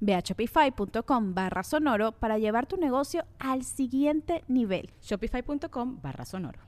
Ve a shopify.com barra sonoro para llevar tu negocio al siguiente nivel. Shopify.com barra sonoro.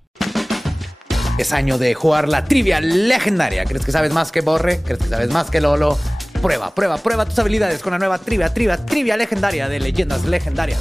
Es año de jugar la trivia legendaria. ¿Crees que sabes más que Borre? ¿Crees que sabes más que Lolo? Prueba, prueba, prueba tus habilidades con la nueva trivia, trivia, trivia legendaria de leyendas legendarias.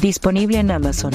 Disponible en Amazon.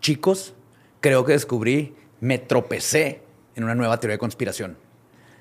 Chicos, creo que descubrí, me tropecé en una nueva teoría de conspiración.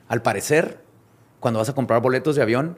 Al parecer, cuando vas a comprar boletos de avión,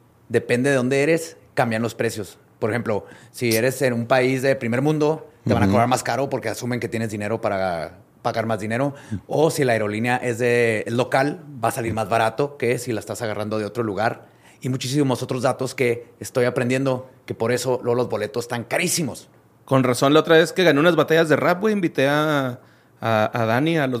depende de dónde eres, cambian los precios. Por ejemplo, si eres en un país de primer mundo, te van a cobrar más caro porque asumen que tienes dinero para pagar más dinero. O si la aerolínea es de local, va a salir más barato que si la estás agarrando de otro lugar. Y muchísimos otros datos que estoy aprendiendo, que por eso los boletos están carísimos. Con razón, la otra vez que gané unas batallas de rap, güey, invité a, a, Dani a los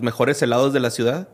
mejores helados de la ciudad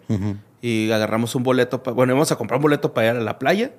y agarramos un boleto, bueno, íbamos a comprar un boleto para ir a la playa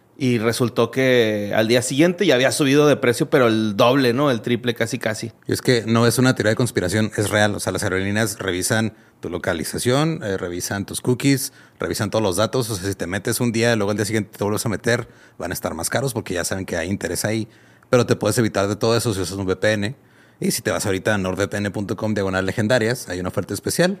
y resultó que al día siguiente ya había subido de precio, pero el doble, ¿no? El triple casi casi. Y es que no es una teoría de conspiración, es real. O sea, las aerolíneas revisan tu localización, eh, revisan tus cookies, revisan todos los datos. O sea, si te metes un día y luego al día siguiente te vuelves a meter, van a estar más caros porque ya saben que hay interés ahí. Pero te puedes evitar de todo eso si usas un VPN. Y si te vas ahorita a nordvpn.com diagonal legendarias, hay una oferta especial.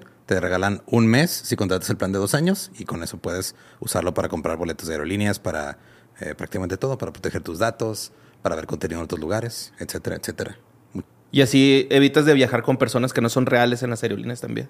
Te regalan un mes si contratas el plan de dos años y con eso puedes usarlo para comprar boletos de aerolíneas, para eh, prácticamente todo, para proteger tus datos, para ver contenido en otros lugares, etcétera, etcétera. Y así evitas de viajar con personas que no son reales en las aerolíneas también.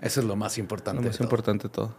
Eso es lo más importante. Lo más importante de todo.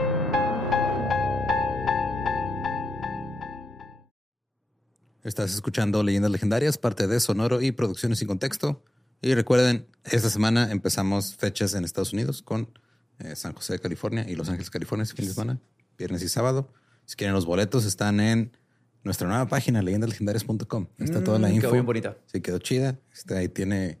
Estás escuchando Leyendas Legendarias, parte de Sonoro y Producciones sin Contexto. Y recuerden, esta semana empezamos fechas en Estados Unidos con eh, San José de California y Los Ángeles, California, este fin de semana, viernes y sábado. Si quieren los boletos, están en nuestra nueva página, leyendaslegendarias.com. Está toda la Mm, info. Quedó bien bonita. Sí, quedó chida. Está ahí tiene,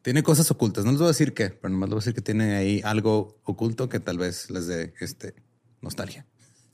tiene cosas ocultas. No les voy a decir qué, pero nomás les voy a decir que tiene ahí algo oculto que tal vez les dé este, nostalgia.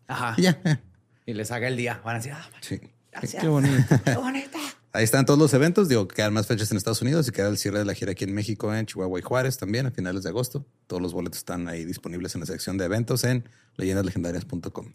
Ajá. Y ya. Y les haga el día. Van a decir, ah, Sí. Gracias. Qué bonito. Qué bonita. Ahí están todos los eventos. Digo, quedan más fechas en Estados Unidos y queda el cierre de la gira aquí en México, en Chihuahua y Juárez también a finales de agosto. Todos los boletos están ahí disponibles en la sección de eventos en leyendaslegendarias.com.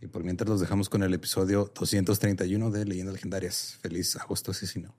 Y por mientras los dejamos con el episodio 231 de Leyendas Legendarias. Feliz agosto asesino.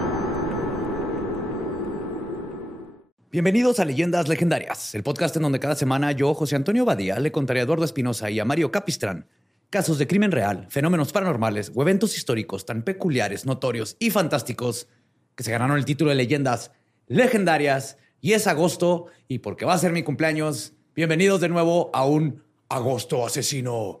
Bienvenidos a Leyendas Legendarias, el podcast en donde cada semana yo, José Antonio Badía, le contaré a Eduardo Espinosa y a Mario Capistrán casos de crimen real, fenómenos paranormales o eventos históricos tan peculiares, notorios y fantásticos que se ganaron el título de Leyendas Legendarias. Y es agosto, y porque va a ser mi cumpleaños, bienvenidos de nuevo a un agosto asesino.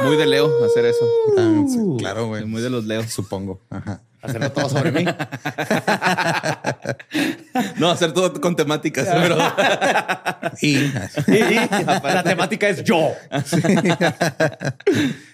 Muy de Leo hacer eso. Ah, sí, claro, güey. Muy de los Leos. Supongo. Ajá. Hacerlo todo sobre mí. No, hacer todo con temáticas. pero- Y Y la temática es yo.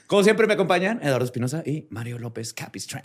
Como siempre me acompañan Eduardo Espinosa y Mario López Capistrán.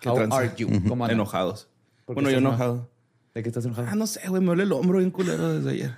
¿Qué How are you? ¿Cómo andan? Enojados. ¿Por qué Bueno, yo enojado. ¿De qué estás enojado? Ah, no sé, güey. Me duele el hombro bien culero desde ayer.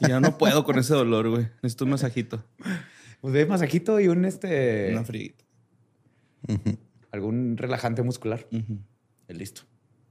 Ya no puedo con ese dolor, güey. Necesito un masajito. Pues de masajito y un este Una friguita. Algún relajante muscular. Es listo.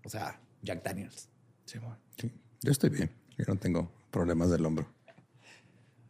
O sea, Jack Daniels. Sí, sí, yo estoy bien. Yo no tengo problemas del hombro.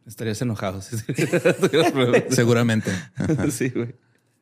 Estarías enojado. si. Seguramente. Sí, güey.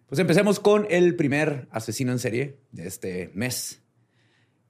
Pues empecemos con el primer asesino en serie de este mes,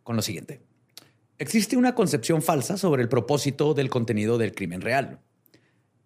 con lo siguiente. Existe una concepción falsa sobre el propósito del contenido del crimen real.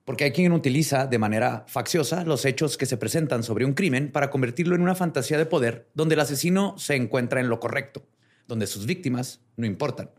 Porque hay quien utiliza de manera facciosa los hechos que se presentan sobre un crimen para convertirlo en una fantasía de poder donde el asesino se encuentra en lo correcto, donde sus víctimas no importan.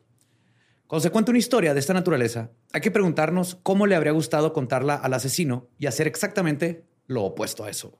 Cuando se cuenta una historia de esta naturaleza, hay que preguntarnos cómo le habría gustado contarla al asesino y hacer exactamente lo opuesto a eso.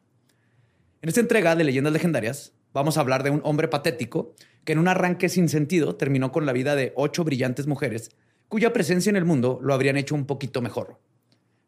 En esta entrega de Leyendas Legendarias, vamos a hablar de un hombre patético que en un arranque sin sentido terminó con la vida de ocho brillantes mujeres cuya presencia en el mundo lo habrían hecho un poquito mejor.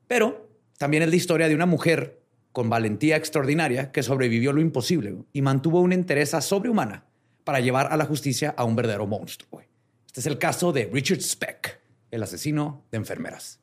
Pero también es la historia de una mujer con valentía extraordinaria que sobrevivió lo imposible y mantuvo una entereza sobrehumana para llevar a la justicia a un verdadero monstruo. Este es el caso de Richard Speck, el asesino de enfermeras.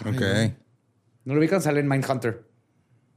ok. ¿No lo ubican? Sale en Mindhunter.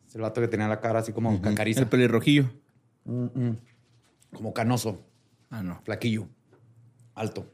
Es el vato que tenía la cara así como cacariza, El pelirrojillo. como canoso, Ah, no. flaquillo, alto.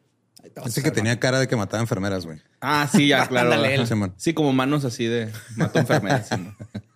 Pensé que tenía cara de que mataba enfermeras, güey. Ah, sí, ya, claro. Ándale. Sí, como manos así de mató enfermeras. sí, ¿no?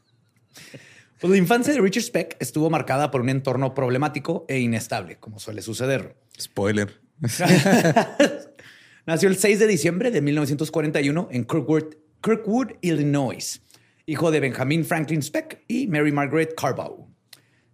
Pues la infancia de Richard Speck estuvo marcada por un entorno problemático e inestable, como suele suceder. Spoiler. Nació el 6 de diciembre de 1941 en Kirkwood, Kirkwood, Illinois, hijo de Benjamin Franklin Speck y Mary Margaret Carbow.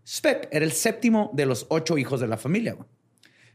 Speck era el séptimo de los ocho hijos de la familia.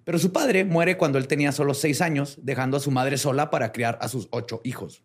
Pero su padre muere cuando él tenía solo seis años, dejando a su madre sola para criar a sus ocho hijos.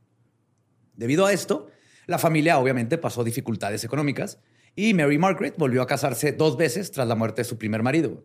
Debido a esto, la familia obviamente pasó dificultades económicas y Mary Margaret volvió a casarse dos veces tras la muerte de su primer marido.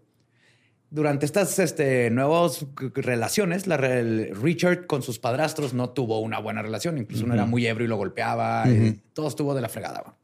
Durante estas este, nuevas relaciones, la re- el Richard con sus padrastros no tuvo una buena relación. Incluso uno era muy ebrio y lo golpeaba. y todo estuvo de la fregada.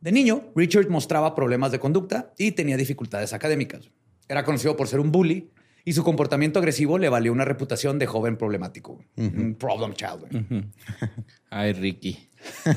De niño, Richard mostraba problemas de conducta y tenía dificultades académicas. Era conocido por ser un bully y su comportamiento agresivo le valió una reputación de joven problemático. Un problem child. Ay, Ricky.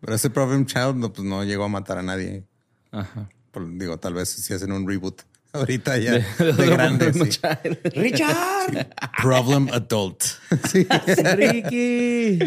Pero ese Problem Child no, pues, no llegó a matar a nadie. Ajá. Por- digo, tal vez si hacen un reboot ahorita ya De- de, de- grande. de- sí. ¡Richard! Problem Adult. Sí. Ricky.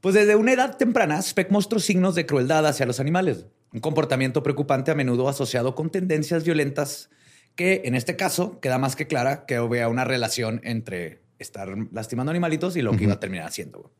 Pues desde una edad temprana, Speck mostró signos de crueldad hacia los animales, un comportamiento preocupante a menudo asociado con tendencias violentas que en este caso queda más que clara que había una relación entre estar lastimando animalitos y lo que iba a terminar haciendo.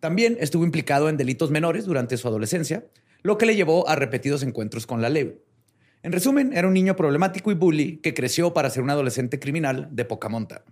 También estuvo implicado en delitos menores durante su adolescencia, lo que le llevó a repetidos encuentros con la ley. En resumen, era un niño problemático y bully que creció para ser un adolescente criminal de poca monta,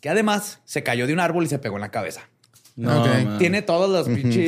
que además se cayó de un árbol y se pegó en la cabeza. No. Tiene todos los pinches.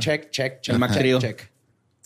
Check, check, check. El check, check.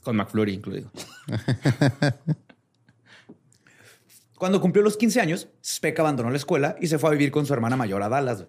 Con McFlurry incluido. Cuando cumplió los 15 años, Speck abandonó la escuela y se fue a vivir con su hermana mayor a Dallas.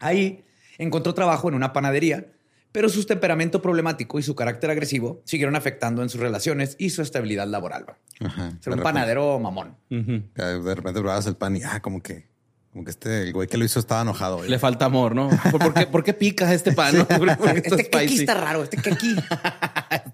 Ahí encontró trabajo en una panadería, pero su temperamento problemático y su carácter agresivo siguieron afectando en sus relaciones y su estabilidad laboral. Ajá. Ser un panadero mamón. De repente probabas el pan y ah, como que, como que este, el güey que lo hizo estaba enojado. güey. Le falta amor, ¿no? ¿Por, por qué, por qué picas este pan? está Este keki está raro, este keki.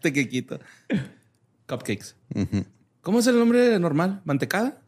Este quequito. Cupcakes. ¿Cómo es el nombre normal? ¿Mantecada?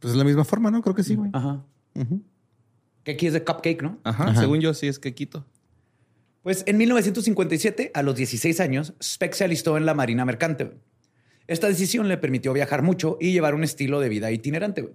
Pues es la misma forma, ¿no? Creo que sí, güey. Ajá. Keki es de cupcake, ¿no? Ajá, según yo sí es quequito. Pues en 1957, a los 16 años, Speck se alistó en la Marina Mercante. Esta decisión le permitió viajar mucho y llevar un estilo de vida itinerante. güey.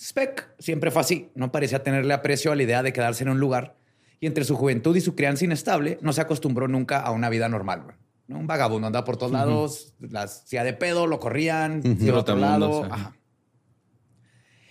Speck siempre fue así, no parecía tenerle aprecio a la idea de quedarse en un lugar y entre su juventud y su crianza inestable no se acostumbró nunca a una vida normal. Un vagabundo andaba por todos lados, las hacía de pedo, lo corrían, de otro lado. Ajá.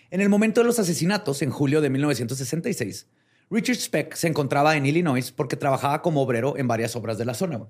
En el momento de los asesinatos, en julio de 1966, Richard Speck se encontraba en Illinois porque trabajaba como obrero en varias obras de la zona.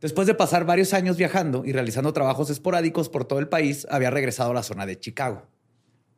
Después de pasar varios años viajando y realizando trabajos esporádicos por todo el país, había regresado a la zona de Chicago.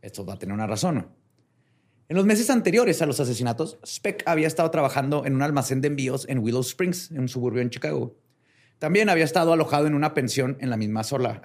Esto va a tener una razón. En los meses anteriores a los asesinatos, Speck había estado trabajando en un almacén de envíos en Willow Springs, en un suburbio en Chicago. También había estado alojado en una pensión en la misma zona.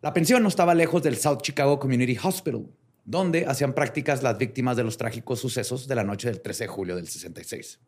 La pensión no estaba lejos del South Chicago Community Hospital, donde hacían prácticas las víctimas de los trágicos sucesos de la noche del 13 de julio del 66.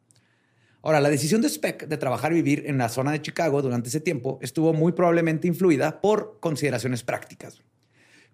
Ahora, la decisión de Speck de trabajar y vivir en la zona de Chicago durante ese tiempo estuvo muy probablemente influida por consideraciones prácticas,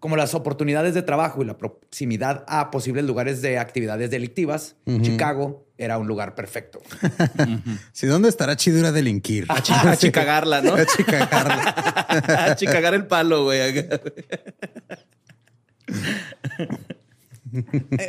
como las oportunidades de trabajo y la proximidad a posibles lugares de actividades delictivas. Chicago era un lugar perfecto. Sí, ¿dónde estará chido ir a delinquir? A, a chicagarla, ¿no? A chicagarla. a chicagar el palo, güey.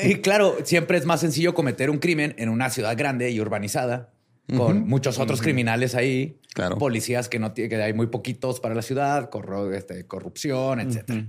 Y claro, siempre es más sencillo cometer un crimen en una ciudad grande y urbanizada, con muchos otros criminales ahí, Claro. policías que no que hay muy poquitos para la ciudad, corro- este, corrupción, etcétera.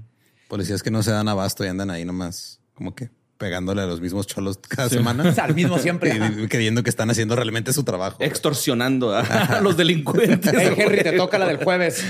Policías que no se dan abasto y andan ahí nomás, como que pegándole a los mismos cholos cada semana. O sea, al mismo siempre. Y creyendo que están haciendo realmente su trabajo. Extorsionando a, a los delincuentes. Hey, Henry, te toca la del jueves.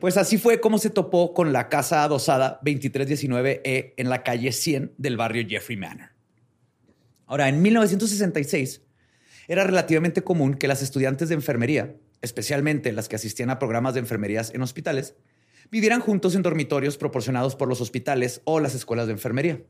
Pues así fue como se topó con la casa adosada 2319E en la calle 100 del barrio Jeffrey Manor. Ahora, en 1966 era relativamente común que las estudiantes de enfermería, especialmente las que asistían a programas de enfermerías en hospitales, vivieran juntos en dormitorios proporcionados por los hospitales o las escuelas de enfermería.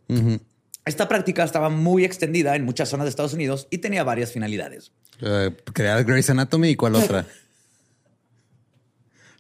Esta práctica estaba muy extendida en muchas zonas de Estados Unidos y tenía varias finalidades. Eh, crear Grey's Anatomy y cuál otra.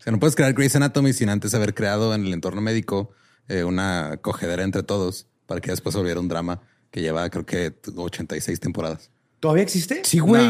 O sea, no puedes crear Grey's Anatomy sin antes haber creado en el entorno médico eh, una cogedera entre todos para que después volviera un drama que lleva, creo que 86 temporadas. ¿Todavía existe? Sí, güey.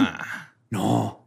No.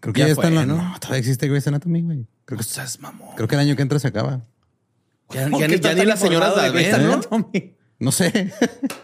Creo que Ya ya, está. No, todavía existe Grey's Anatomy, güey. Creo que, Cosas, mamón. creo que el año que entra se acaba. Ya, ¿Por ya ni- ya las señoras la ven, ¿no? No sé.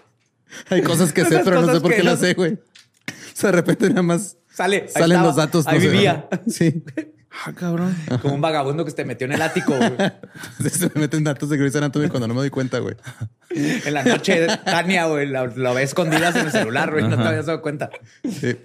Hay cosas que sé, pero no sé por qué no- las sé, güey. O sea, de repente nada más Sale, salen estaba, los datos. Ahí no sé. vivía. Sí. Ah, cabrón. Como un vagabundo que se te metió en el ático. güey. Se me meten datos de Grey's Anatomy cuando no me doy cuenta, güey. En la noche, Tania, güey, la, la ve escondidas en el celular, güey. No te habías dado cuenta. Sí.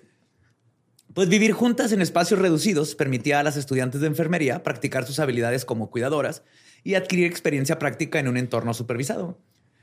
Pues vivir juntas en espacios reducidos permitía a las estudiantes de enfermería practicar sus habilidades como cuidadoras y adquirir experiencia práctica en un entorno supervisado.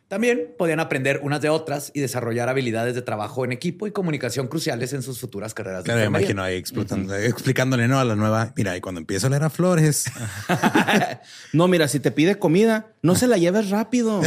También podían aprender unas de otras y desarrollar habilidades de trabajo en equipo y comunicación cruciales en sus futuras carreras de Claro, me enfermería. imagino ahí explotando- explicándole no a la nueva. Mira, y cuando empiezo a leer a flores, No, mira, si te pide comida, no se la lleves rápido.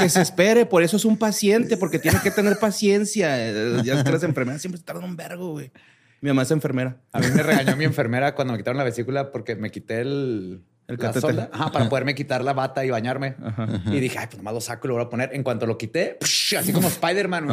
Que se espere. Por eso es un paciente, porque tiene que tener paciencia. Ya las enfermeras siempre tardan un vergo, güey. Mi mamá es enfermera. A mí me regañó mi enfermera cuando me quitaron la vesícula porque me quité el, El la sonda. Ajá, para poderme quitar la bata y bañarme. Y dije, ay, pues nomás lo saco y lo voy a poner. En cuanto lo quité, así como Spider-Man.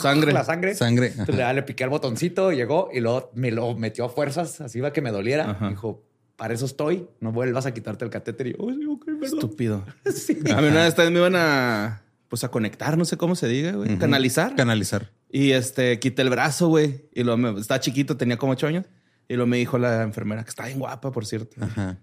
Sangre. la sangre. Sangre. Entonces ya le piqué al botoncito, llegó y luego me lo metió a fuerzas, así iba que me doliera. Dijo, para eso estoy, no vuelvas a quitarte el catéter. Y yo, "Ay, ok, perdón". Estúpido. Sí. A mí una vez también me iban a, pues a conectar, no sé cómo se diga, güey. Canalizar. canalizar. Y este, quité el brazo, güey. Y lo me, estaba chiquito, tenía como ocho años. Y lo me dijo la enfermera, que está bien guapa, por cierto. Ajá.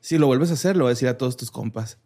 Si lo vuelves a hacer, lo voy a decir a todos tus compas.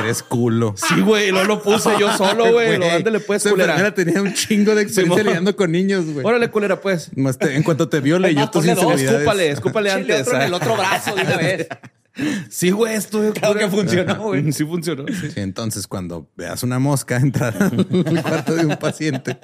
Eres culo. Sí, güey, no lo puse yo solo, güey. Lo ándale, pues, Esa culera. enfermera tenía un chingo de experiencia lidiando con niños, güey. Órale, culera, pues. Más te- en cuanto te vio, leyó tus inseguridades. Escúpale, escúpale antes. otro en ah. el otro brazo de una vez. Sí, güey, esto Claro que funcionó, güey. Sí funcionó. sí. Sí, entonces, cuando veas una mosca entrar al cuarto de un paciente,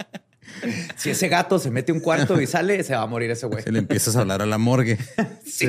Si ese gato se mete un cuarto y sale, se va a morir ese güey. se le empiezas a hablar a la morgue. Sí.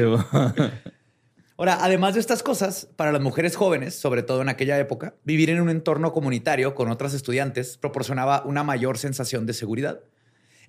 Ahora, además de estas cosas, para las mujeres jóvenes, sobre todo en aquella época, vivir en un entorno comunitario con otras estudiantes proporcionaba una mayor sensación de seguridad,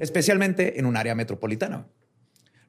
especialmente en un área metropolitana.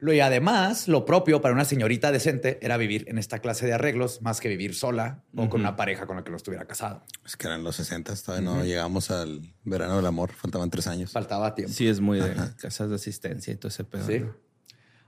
Lo y además, lo propio para una señorita decente era vivir en esta clase de arreglos más que vivir sola o con una pareja con la que no estuviera casado. Es que eran los 60, todavía no llegamos al verano del amor, faltaban tres años. Faltaba tiempo. Sí, es muy de casas de asistencia y todo ese pedo. Sí.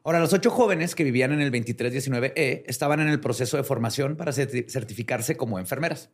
Ahora, los ocho jóvenes que vivían en el 2319E estaban en el proceso de formación para certi- certificarse como enfermeras.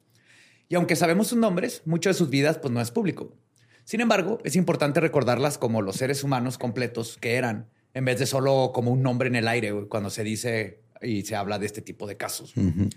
Y aunque sabemos sus nombres, mucho de sus vidas pues, no es público. Sin embargo, es importante recordarlas como los seres humanos completos que eran, en vez de solo como un nombre en el aire güey, cuando se dice y se habla de este tipo de casos. Ujú.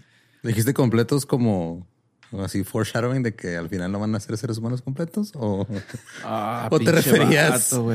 Dijiste completos como así foreshadowing de que al final no van a ser seres humanos completos o, Ah, o te referías. Son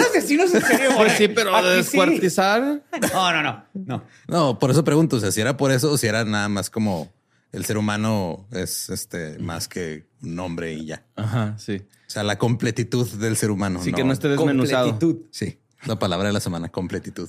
asesinos en. Pues sí, pero sí. descuartizar. No, no, no. No. No, por eso pregunto, o sea, si era por eso o si era nada más como el ser humano es este más que un nombre y ya. Ajá, sí. O sea, la completitud del ser humano. Así que no esté desmenuzado. Completitud. Sí, la palabra de la semana, completitud.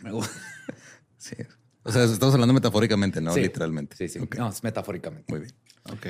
Me gusta. Sí. O sea, estamos hablando metafóricamente, no Sí. literalmente. Sí, sí. Ok, No, es metafóricamente. Muy bien. Ok.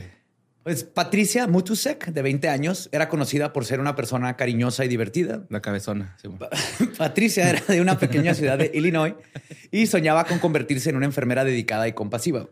Pues Patricia Mutusek, de 20 años, era conocida por ser una persona cariñosa y divertida. La cabezona. sí. Patricia era de una pequeña ciudad de Illinois y soñaba con convertirse en una enfermera dedicada y compasiva.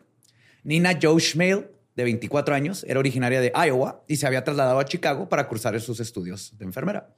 Nina Joe Schmale, de 24 años, era originaria de Iowa y se había trasladado a Chicago para cursar sus estudios de enfermera.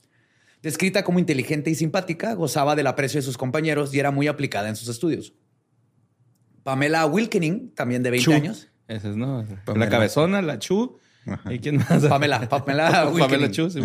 Descrita como inteligente y simpática, gozaba del aprecio de sus compañeros y era muy aplicada en sus estudios. Pamela Wilkening, también de 20 Chu. años. Esa es, ¿no? Pamela. La cabezona, la chu. Ajá. ¿Y quién más? Pamela, Pamela Pamela Wilkening. chu, sí.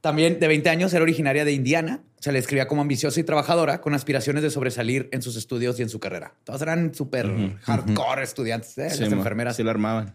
También de 20 años era originaria de Indiana. Se le escribía como ambiciosa y trabajadora con aspiraciones de sobresalir en sus estudios y en su carrera. Todas eran súper hardcore estudiantes, ¿eh? Sí, las enfermeras. Sí la armaban.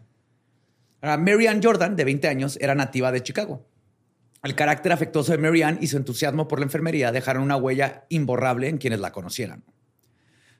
Ahora, Mary Ann Jordan, de 20 años, era nativa de Chicago. El carácter afectuoso de Mary Ann y su entusiasmo por la enfermería dejaron una huella imborrable en quienes la conocieran.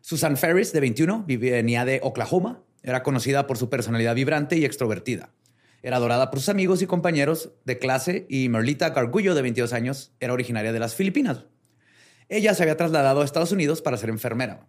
Susan Ferris, de 21, vivía- venía de Oklahoma. Era conocida por su personalidad vibrante y extrovertida. Era adorada por sus amigos y compañeros de clase y Merlita Gargullo, de 22 años, era originaria de las Filipinas. Ella se había trasladado a Estados Unidos para ser enfermera.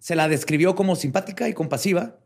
Se la describió como simpática y compasiva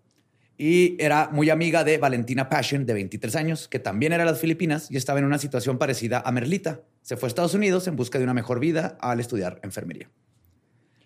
y era muy amiga de Valentina Passion, de 23 años, que también era de las Filipinas y estaba en una situación parecida a Merlita. Se fue a Estados Unidos en busca de una mejor vida al estudiar enfermería.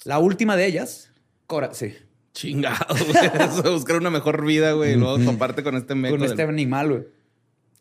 La última de ellas, Cora, sí, Chingado, güey. Buscar una mejor vida, güey. Y luego toparte con este meco. con del- este animal, güey.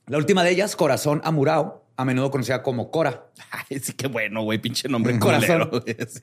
La última de ellas, Corazón Amurao, a menudo conocida como Cora. Ay, sí, qué bueno, güey. Pinche nombre Corazón. culero, güey. Sí.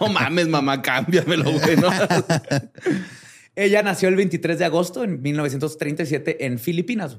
No mames, mamá, cámbiamelo, güey. ¿no? Ella nació el 23 de agosto en 1937 en Filipinas.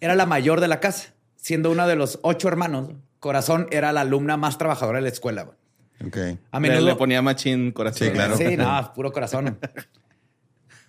Era la mayor de la casa, siendo una de los ocho hermanos. Corazón era la alumna más trabajadora de la escuela. A Le, menudo le ponía machín corazón. Sí, claro. Sí, no, puro corazón.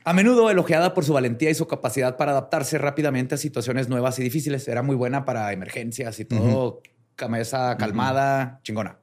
A menudo elogiada por su valentía y su capacidad para adaptarse rápidamente a situaciones nuevas y difíciles. Era muy buena para emergencias y todo. Cabeza calmada, chingona.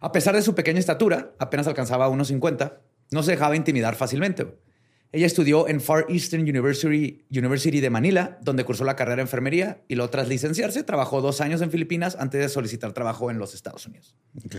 A pesar de su pequeña estatura, apenas alcanzaba unos 50, no se dejaba intimidar fácilmente. Ella estudió en Far Eastern University, University de Manila, donde cursó la carrera de enfermería y luego tras licenciarse trabajó dos años en Filipinas antes de solicitar trabajo en los Estados Unidos. Ok.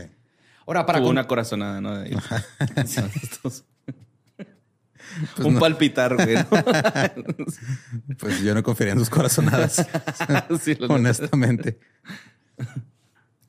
Ahora, para Tuvo con- una corazonada, ¿no? De Pues Un no. palpitar, güey. ¿no? Pues yo no confiaría en sus corazonadas, Sí, honestamente.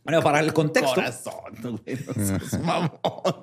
Bueno, para el contexto, Corazón, güey. No seas mamón,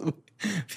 güey.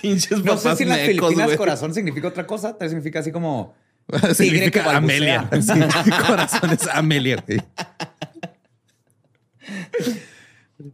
Pinches No sé si en las Filipinas güey. corazón significa otra cosa. Tal vez significa así como Significa. Amelia. Sí, corazón es Amelia. güey.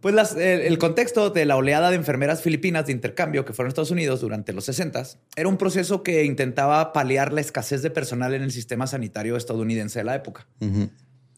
Pues las- el, el contexto de la oleada de enfermeras filipinas de intercambio que fueron a Estados Unidos durante los 60 era un proceso que intentaba paliar la escasez de personal en el sistema sanitario estadounidense de la época.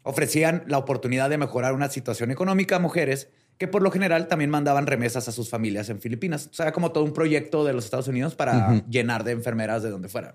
Ofrecían la oportunidad de mejorar una situación económica a mujeres que por lo general también mandaban remesas a sus familias en Filipinas. O sea, era como todo un proyecto de los Estados Unidos para llenar de enfermeras de donde fuera.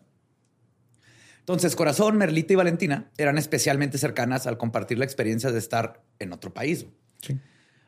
Entonces, Corazón, Merlita y Valentina eran especialmente cercanas al compartir la experiencia de estar en otro país. Sí.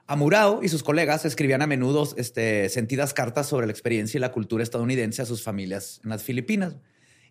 Amurao y sus colegas escribían a menudo este, sentidas cartas sobre la experiencia y la cultura estadounidense a sus familias en las Filipinas.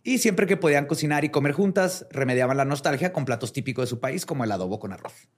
Y siempre que podían cocinar y comer juntas, remediaban la nostalgia con platos típicos de su país, como el adobo con arroz.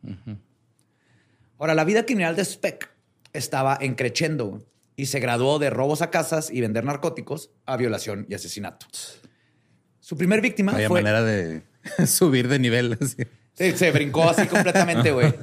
Ahora, la vida criminal de Speck estaba en creciendo y se graduó de robos a casas y vender narcóticos a violación y asesinato. Su primer víctima Vaya fue... manera de subir de nivel. así. Sí, se brincó así completamente, güey.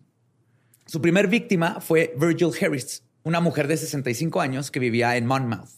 Su primer víctima fue Virgil Harris, una mujer de 65 años que vivía en Monmouth.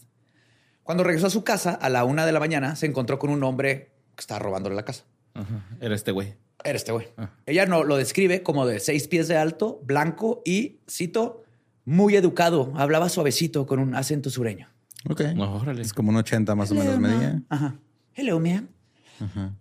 Cuando regresó a su casa a la una de la mañana, se encontró con un hombre que estaba robándole la casa. Ajá. Era este güey. Era este güey. Ella no, lo describe como de seis pies de alto, blanco y, cito, muy educado. Hablaba suavecito con un acento sureño. Ok. Órale. Es como un 80 más o menos medía. Ajá. Hello, ma'am.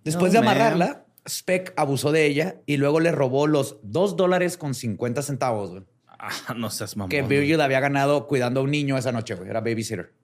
Después de amarrarla, Speck abusó de ella y luego le robó los dos dólares con 50 centavos güey, Ah, no seas mamón. que. Virgil había ganado cuidando a un niño esa noche. güey. Era babysitter.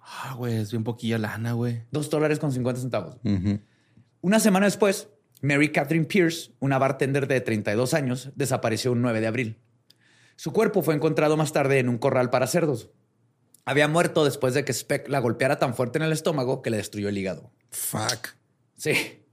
Ah, güey, es bien poquilla lana, güey. Dos dólares con 50 centavos. Ujú. Una semana después, Mary Catherine Pierce, una bartender de 32 años, desapareció un 9 de abril. Su cuerpo fue encontrado más tarde en un corral para cerdos. Había muerto después de que Speck la golpeara tan fuerte en el estómago que le destruyó el hígado. Fuck. Sí.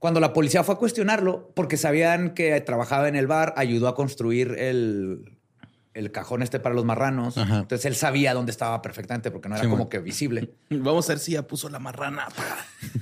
Cuando la policía fue a cuestionarlo, porque sabían que trabajaba en el bar, ayudó a construir el, el cajón este para los marranos. Ajá. Entonces él sabía dónde estaba perfectamente porque no era Sí, como man. que visible. Vamos a ver si ya puso la marrana.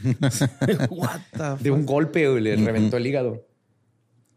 What the De un golpe güey, le reventó el hígado.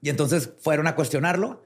Y entonces fueron a cuestionarlo.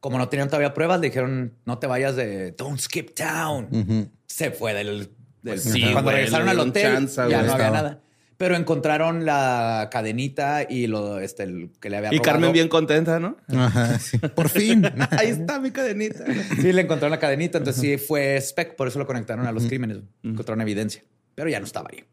Como no tenían todavía pruebas, le dijeron, no te vayas de Don't Skip Town. Se fue del... del- sí, Cuando güey, regresaron al hotel, chance, ya güey, no había nada. Pero encontraron la cadenita y lo este, el que le había Y. Carmen bien contenta, ¿no? Ajá, sí. Por fin. Ahí está mi cadenita. Sí, le encontraron la cadenita. Entonces sí fue Speck, por eso lo conectaron a los crímenes. Encontraron evidencia, pero ya no estaba ahí.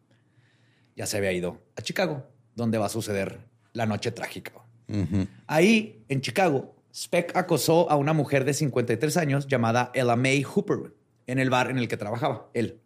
Ya se había ido a Chicago, donde va a suceder la noche trágica. Ujú. Ahí, en Chicago, Speck acosó a una mujer de 53 años llamada Ella May Hooper en el bar en el que trabajaba él.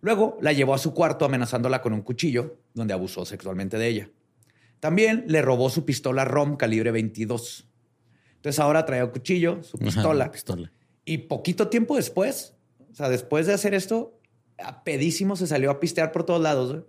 Luego la llevó a su cuarto amenazándola con un cuchillo, donde abusó sexualmente de ella. También le robó su pistola ROM calibre 22. Entonces ahora traía un cuchillo, su Ajá, pistola. pistola. Y poquito tiempo después, o sea, después de hacer esto, a pedísimo se salió a pistear por todos lados.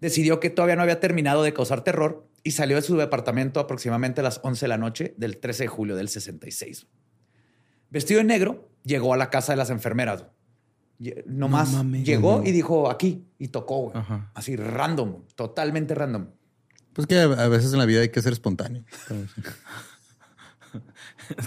Decidió que todavía no había terminado de causar terror y salió de su departamento aproximadamente a las 11 de la noche del 13 de julio del 66. Vestido de negro, llegó a la casa de las enfermeras. Nomás No mames. llegó y dijo aquí y tocó, güey. Ajá. así random, totalmente random. Pues que a veces en la vida hay que ser espontáneo.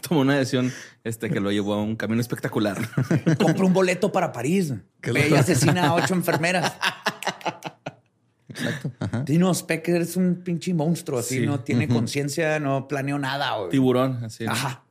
Tomó una decisión este, que lo llevó a un camino espectacular. Compró un boleto para París. Ve y asesina a ocho enfermeras. Exacto. Ajá. Dino Specker es un pinche monstruo, así Sí. no tiene conciencia, no planeó nada. güey. Tiburón, así. ¿no? Ajá.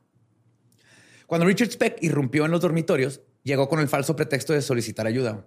Cuando Richard Speck irrumpió en los dormitorios, llegó con el falso pretexto de solicitar ayuda.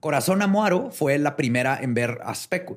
Corazón Amuaro fue la primera en ver a Speck.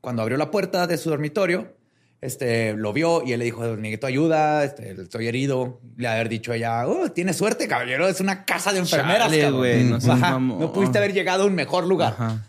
Cuando abrió la puerta de su dormitorio, este, lo vio y él le dijo, necesito ayuda, este, estoy herido. Le haber dicho ella, oh, tiene suerte, caballero, es una casa de enfermeras. Chale, cabrón". güey, no Ajá, pudiste haber llegado a un mejor lugar. Ajá.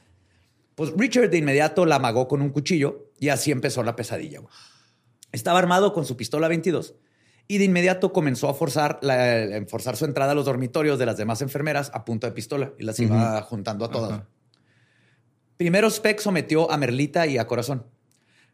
Pues Richard de inmediato la amagó con un cuchillo y así empezó la pesadilla. Estaba armado con su pistola 22 y de inmediato comenzó a forzar, la- a forzar su entrada a los dormitorios de las demás enfermeras a punta de pistola y las iba juntando a todas. Primero Speck sometió a Merlita y a Corazón.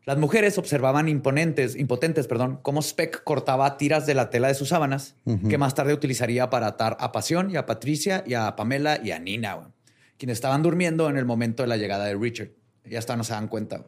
Las mujeres observaban imponentes, impotentes, perdón, cómo Speck cortaba tiras de la tela de sus sábanas, que más tarde utilizaría para atar a Pasión y a Patricia y a Pamela y a Nina, quienes estaban durmiendo en el momento de la llegada de Richard. Ya hasta no se dan cuenta.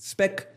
Speck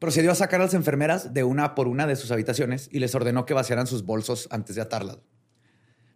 procedió a sacar a las enfermeras de una por una de sus habitaciones y les ordenó que vaciaran sus bolsos antes de atarlas.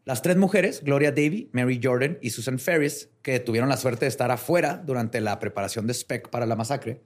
Las tres mujeres, Gloria Davy, Mary Jordan y Susan Ferris, que tuvieron la suerte de estar afuera durante la preparación de Speck para la masacre,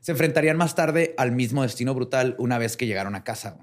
se enfrentarían más tarde al mismo destino brutal una vez que llegaron a casa.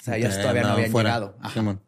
O sea, ellas todavía no habían fuera. llegado. Ajá.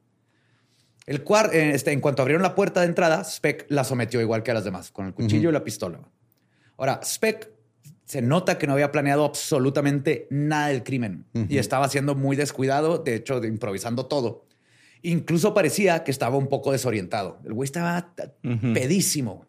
El cuar, eh, este, en cuanto abrieron la puerta de entrada, Speck la sometió igual que a las demás, con el cuchillo y la pistola. Ahora, Speck se nota que no había planeado absolutamente nada del crimen y estaba siendo muy descuidado, de hecho, de improvisando todo. Incluso parecía que estaba un poco desorientado. El güey estaba pedísimo.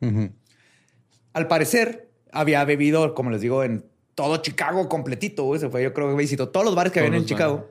Al parecer, había bebido, como les digo, en todo Chicago completito. güey. Se fue, yo creo que visitó todos los bares que Todos habían en Chicago.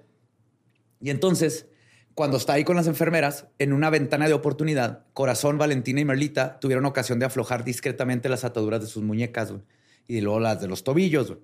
Y entonces, cuando está ahí con las enfermeras, en una ventana de oportunidad, Corazón, Valentina y Merlita tuvieron ocasión de aflojar discretamente las ataduras de sus muñecas güey, y luego las de los tobillos,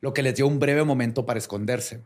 lo que les dio un breve momento para esconderse.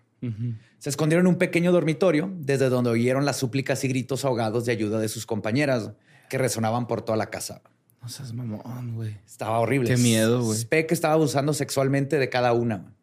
Se escondieron en un pequeño dormitorio desde donde oyeron las súplicas y gritos ahogados de ayuda de sus compañeras que resonaban por toda la casa. No seas mamón, güey. Estaba horrible. Qué miedo, güey. Speck estaba abusando sexualmente de cada una.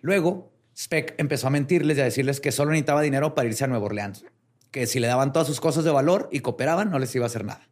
Luego, Speck empezó a mentirles y a decirles que solo necesitaba dinero para irse a Nueva Orleans. Que si le daban todas sus cosas de valor y cooperaban, no les iba a hacer nada.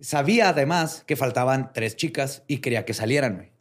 Sabía además que faltaban tres chicas y quería que salieran. güey.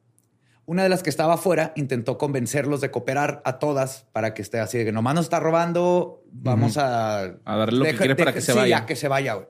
Una de las que estaba afuera intentó convencerlos de cooperar a todas para que esté así de que nomás nos está robando, vamos a... A darle lo que quiere para que se sí, vaya. ya, que se vaya, güey.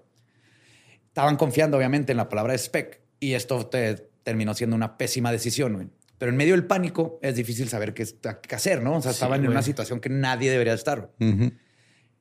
Estaban confiando obviamente en la palabra de Speck y esto te- terminó siendo una pésima decisión, güey. Pero en medio del pánico es difícil saber qué, qué hacer, ¿no? O sea, Sí, estaban en una situación que nadie debería estar. güey.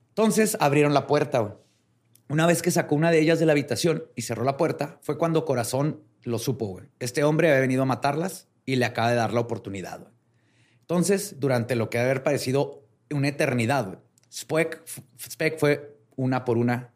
Entonces abrieron la puerta. güey. Una vez que sacó una de ellas de la habitación y cerró la puerta, fue cuando Corazón lo supo. güey. Este hombre había venido a matarlas y le acaba de dar la oportunidad. güey. Entonces, durante lo que debe haber parecido una eternidad, güey, Speck, Speck fue una por una.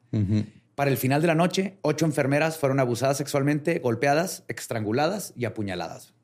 Para el final de la noche, ocho enfermeras fueron abusadas sexualmente, golpeadas, estranguladas y apuñaladas.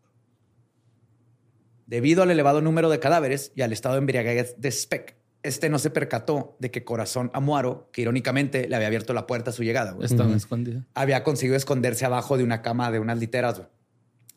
Debido al elevado número de cadáveres y al estado de embriaguez de Speck, este no se percató de que Corazón Amuaro, que irónicamente le había abierto la puerta a su llegada, güey, Estaba escondido. había conseguido esconderse abajo de una cama de unas literas, güey,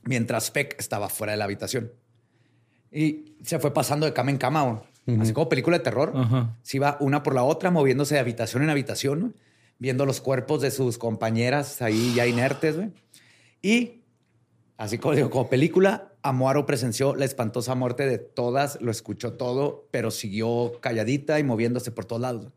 mientras Speck estaba fuera de la habitación. Y se fue pasando de cama en cama, güey. así como película de terror. Ajá. Se iba una por la otra, moviéndose de habitación en habitación, güey, viendo los cuerpos de sus compañeras ahí ya inertes. güey. Y así como digo, como película, Amuaro presenció la espantosa muerte de todas, lo escuchó todo, pero siguió calladita y moviéndose por todos lados.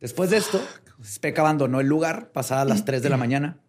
Después de esto, Speck abandonó el lugar pasadas las 3 de la mañana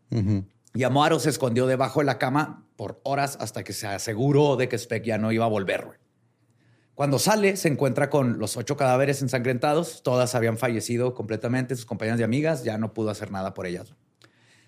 y Amuaro se escondió debajo de la cama por horas hasta que se aseguró de que Speck ya no iba a volver. Cuando sale, se encuentra con los ocho cadáveres ensangrentados. Todas habían fallecido completamente. Sus compañeras y amigas ya no pudo hacer nada por ellas.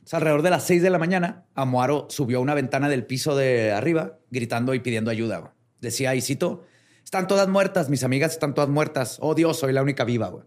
Entonces, alrededor de las seis de la mañana, Amuaro subió a una ventana del piso de arriba, gritando y pidiendo ayuda. güey. Decía, y cito, están todas muertas, mis amigas están todas muertas. Oh Dios, soy la única viva. güey".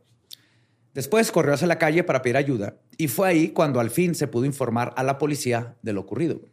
Después corrió hacia la calle para pedir ayuda y fue ahí cuando al fin se pudo informar a la policía de lo ocurrido. güey.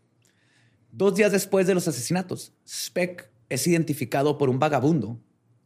Dos días después de los asesinatos, Speck es identificado por un vagabundo,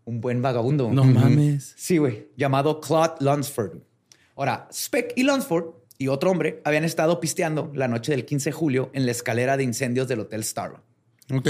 un buen vagabundo. No mames. Sí, güey, llamado Claude Lunsford. Ahora, Speck y Lunsford y otro hombre habían estado pisteando la noche del 15 de julio en la escalera de incendios del Hotel Star. Ok.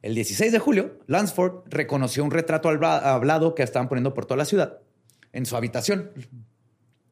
El 16 de julio, Lunsford reconoció un retrato hablado que estaban poniendo por toda la ciudad en su habitación,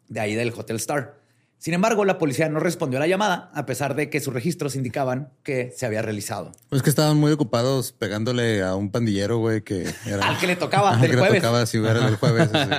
de ahí del Hotel Star. Sin embargo, la policía no respondió a la llamada, a pesar de que sus registros indicaban que se había realizado. Pues que estaban muy ocupados pegándole a un pandillero, güey, que era. Al que le tocaba, del que le jueves. tocaba, si hubiera del jueves. así.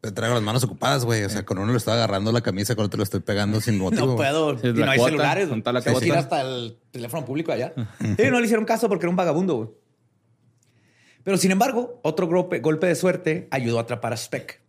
Te traigo las manos ocupadas, güey. O sea, con uno le estaba agarrando la camisa, con otro le estoy pegando sin motivo. No puedo. Y no hay cuota, celulares. la Se tira hasta el teléfono público allá. Sí, no le hicieron caso porque era un vagabundo. güey. Pero sin embargo, otro golpe, golpe de suerte ayudó a atrapar a Speck,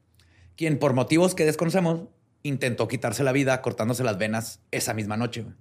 quien por motivos que desconocemos intentó quitarse la vida cortándose las venas esa misma noche. güey.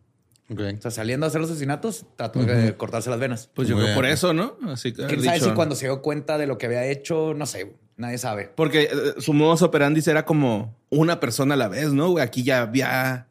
Ok. O sea, saliendo a hacer los asesinatos, trató de cortarse las venas. Pues yo Muy creo por bien. eso, ¿no? Así que ¿Quién sabe dicho- si cuando se dio cuenta de lo que había hecho? No sé. Nadie sabe. Porque eh, su modus operandi era como una persona a la vez, ¿no? Güey, aquí ya había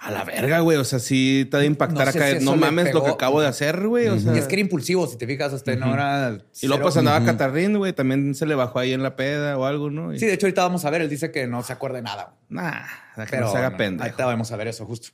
a la verga, güey. O sea, sí te ha de impactar No sé acá. si no mames lo que acabo de hacer, güey. O sea, Y es que era impulsivo, si te fijas, hasta no era... y luego pues andaba catarrín, güey. También se le bajó ahí en la peda o algo, ¿no? Y- Sí, de hecho ahorita vamos a ver, él dice que no se acuerda de nada. Nah, que Pero no se haga pendejo. Ahorita vamos a ver eso justo.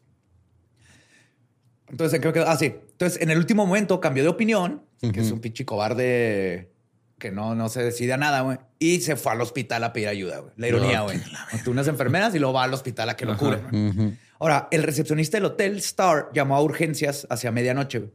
Entonces, creo que. Ah, sí. Entonces, en el último momento cambió de opinión, que es un pinche cobarde que no, no se decide a nada, güey. Y se fue al hospital a pedir ayuda, güey. La ironía, güey. Mató unas enfermeras y luego va al hospital a que lo curen. güey. Ahora, el recepcionista del hotel Star llamó a urgencias hacia medianoche, güey.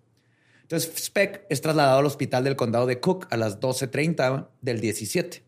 Entonces, Speck es trasladado al hospital del condado de Cook a las 12.30 del 17.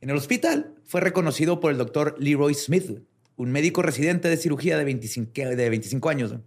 En el hospital fue reconocido por el doctor Leroy Smith, un médico residente de cirugía de 25, de 25 años, ¿no?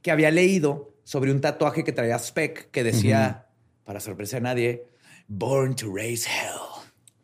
que había leído sobre un tatuaje que traía Speck que decía, para sorpresa de nadie, Born to Raise Hell.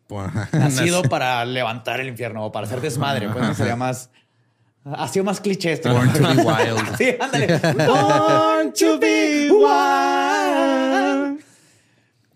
Nacido para levantar el infierno o para hacer desmadre. Pues no sería más... Ha sido más cliché este. Born to be wild. Sí, ándale. Born to be wild.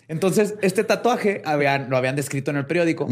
Entonces, este tatuaje habían- lo habían descrito en el periódico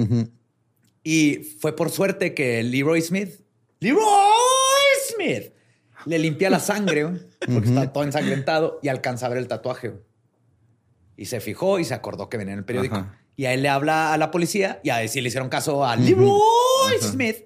y fue por suerte que Leroy Smith, Leroy Smith, le limpia la sangre porque está todo ensangrentado y alcanza a ver el tatuaje. Y se fijó y se acordó que venía en el periódico. Ajá. Y a él le habla a la policía y a decir le hicieron caso a Leroy Smith.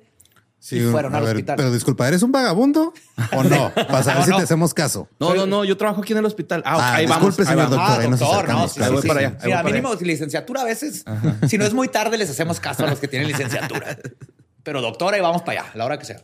Sí, y fueron a al ver, hospital. Pero disculpa, ¿eres un vagabundo o no? Para saber No, si no. te hacemos caso. No, no, no. Yo trabajo aquí en el hospital. Ah, ok, Ah, ahí disculpe, vamos. ahí señor vamos. doctor. ahí nos Ah, doctor, acercamos, no, sí, claro Ahí sí, para allá, ahí Sí, a mínimo licenciatura a veces. Si no es muy tarde, les hacemos caso a los que tienen licenciatura. Pero doctor, ahí vamos para allá, a la hora que sea.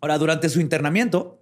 Ahora, durante su internamiento,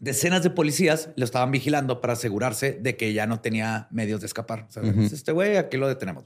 decenas de policías lo estaban vigilando para asegurarse de que ya no tenía medios de escapar. O sea, Este güey, aquí lo detenemos.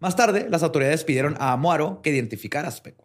Más tarde, las autoridades pidieron a Amuaro que identificara a Speck.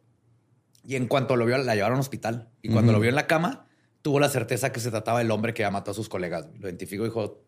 Y en cuanto lo vio, la llevaron al hospital. Y cuando lo vio en la cama, tuvo la certeza que se trataba del hombre que ya mató a sus colegas. Lo identificó y dijo,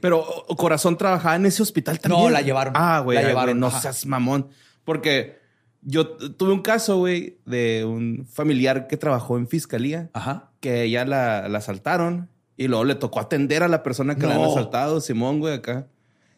Pero Corazón trabajaba en ese hospital también. No, la llevaron. Ah, güey. La ay, llevaron, No ajá. seas mamón. Porque yo tuve un caso, güey, de un familiar que trabajó en fiscalía, ajá. que ella la, la asaltaron Y luego le tocó atender a la persona que No. había asaltado, Simón, güey, acá.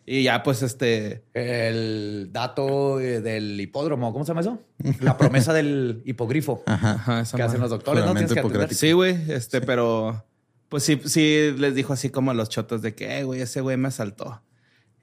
Y ya, pues, este... El dato eh, del hipódromo, ¿cómo se llama eso? La promesa del hipogrifo Ajá, esa que hacen los doctores, ¿no? Tienes que. Sí, güey, este, pero... Pues sí, sí les dijo así como a los chotos de que, "Eh, güey, ese güey me asaltó.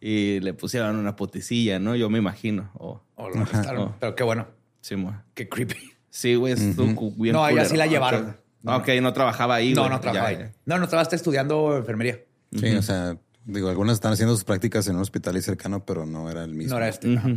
Y le pusieron una puticilla, ¿no? Yo me imagino. O, O lo arrestaron. Oh. Pero qué bueno. Simón. Qué creepy. Sí, güey, cu- bien No, ella sí la llevaron. Ah, Ok, no trabajaba ahí, No, güey. no trabajaba Ya, ahí. ya. No, no trabajaste estudiando enfermería. Sí, o sea, digo, algunas están haciendo sus prácticas en un hospital ahí cercano, pero no era el mismo. No era este. Ajá.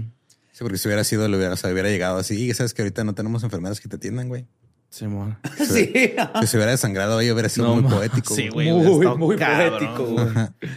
Sí, porque si hubiera sido, le hubiera, o sea, hubiera llegado así. Y sabes que ahorita no tenemos enfermeras que te atiendan, güey. Simón. Sí. Que se hubiera desangrado ahí hubiera sido muy poético. Sí, güey. güey. Muy, hubiera muy cabrón, poético, güey.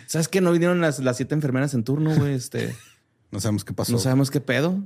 ¿Sabes que no vinieron las, las siete enfermeras en turno, güey? Este, No sabemos qué pasó. no sabemos qué pedo.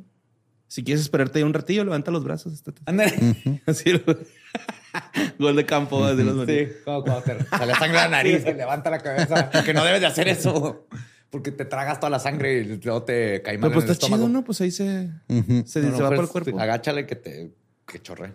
Si quieres esperarte un ratillo, levanta los brazos. estate- Ándale. Así, güey. Gol de campo. así los Sí, como cuando te sale sangre de la nariz y levanta la cabeza. Que no debes de hacer eso. Porque te tragas toda la sangre y luego te cae mal Pero pues en el está estómago. chido, ¿no? Pues ahí se, Ujú. se, No, se no, va pues, por el cuerpo. Agáchale que te que chorre.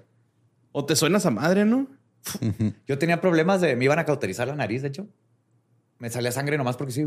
O te suenas a madre, ¿no? Yo tenía problemas de... Me iban a cauterizar la nariz, de hecho. Me salía sangre nomás porque sí.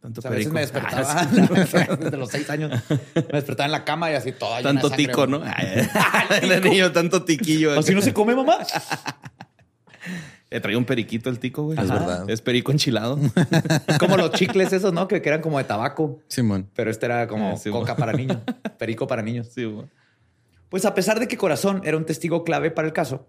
O Tanto sea, a veces perico. me despertaba Ah, desde los seis años. Me despertaba en la cama y así toda llena de Tanto sangre, tico. ¿no? El niño, tanto tiquillo. Así no se come, mamá. Le traía un periquito el tico, güey. Es verdad. Es perico enchilado. Como los chicles esos, ¿no? Que, que eran como de tabaco. Simón. Pero este era como Ah, sí, coca para niños. Perico para niños. Sí. Pues a pesar de que Corazón era un testigo clave para el caso,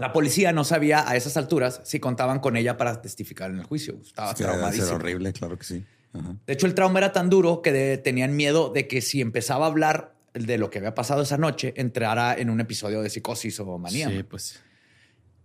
la policía no sabía a esas alturas si contaban con ella para testificar en el juicio. Estaba ser traumadísimo. horrible, claro que sí. Ajá. De hecho, el trauma era tan duro que de- tenían miedo de que si empezaba a hablar de lo que había pasado esa noche, entrara en un episodio de psicosis o manía. Sí, pues.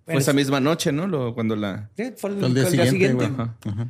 Fue esa misma noche, ¿no? Lo- cuando la. Sí, fue el, Fue el día siguiente, güey. Ajá. Ajá.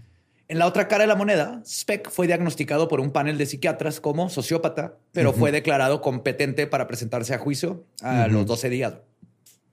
En la otra cara de la moneda, Speck fue diagnosticado por un panel de psiquiatras como sociópata, pero fue declarado competente para presentarse a juicio a los 12 días.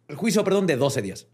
El juicio, perdón, de 12 días.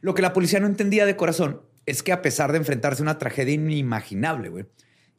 Lo que la policía no entendía de corazón es que a pesar de enfrentarse a una tragedia inimaginable, güey,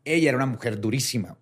ella era una mujer durísima.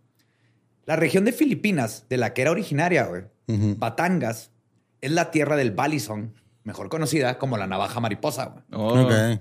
La región de Filipinas, de la que era originaria, güey. Batangas, es la tierra del balisong, mejor conocida como la navaja mariposa. güey. Oh.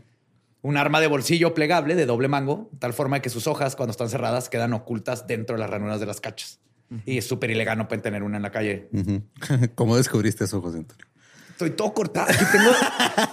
Un arma de bolsillo plegable de doble mango, tal forma que sus hojas, cuando están cerradas, quedan ocultas dentro de las ranuras de las cachas. Y es súper ilegal, no pueden tener una en la calle. ¿Cómo descubriste eso, José Antonio? Estoy todo cortado. Aquí tengo.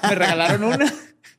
me regalaron una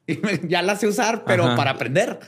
y me- ya la sé usar, pero Ajá. para aprender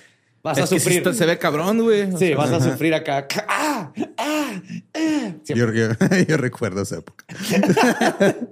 vas Es a sufrir. está- se ve cabrón, güey. O Sí, sea, vas a sufrir acá. ¡Ah! ¡Ah! ¡Ah! Yo, yo- yo recuerdo esa época.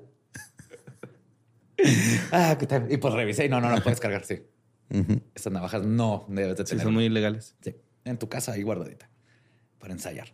Ah, ¿qué tal? Y pues revisé y no, no la puedes cargar. Sí. Estas navajas no debes de Sí, tener. son muy ilegales. Sí, en tu casa ahí guardadita para ensayar.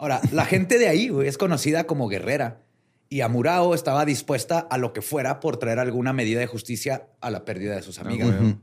Ahora, la gente de ahí güey, es conocida como guerrera y Amurao estaba dispuesta a lo que fuera por traer alguna medida de justicia a la pérdida de sus amigas. güey.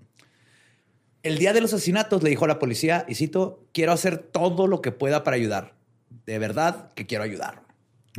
El día de los asesinatos le dijo a la policía, y cito, quiero hacer todo lo que pueda para ayudar. De verdad que quiero ayudar.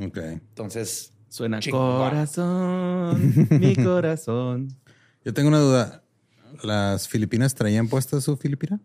Ok. Entonces, Suena corazón, mi corazón. Yo tengo una duda. ¿Las Filipinas traían puesta su Filipina?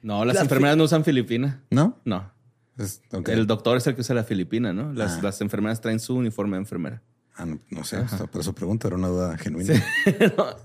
No, las Las enfermeras no usan filipina. ¿No? No. Es-. El doctor es el que usa la filipina, ¿no? Las, Ah. las enfermeras traen su uniforme de enfermera. Ah, no, no sé, o sea, por eso pregunto, era una duda genuina.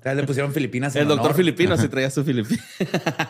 ya le pusieron Filipinas. en El doctor honor, filipino sí traía su filipina.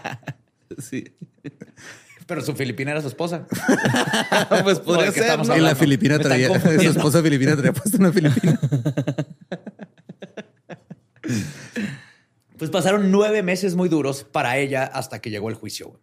sí. Pero su filipina era su esposa. pues podría ¿de qué ser, estamos ¿no? Y la? Filipina traía, su esposa filipina traía puesta una Filipina. Pues pasaron nueve meses muy duros para ella hasta que llegó el juicio.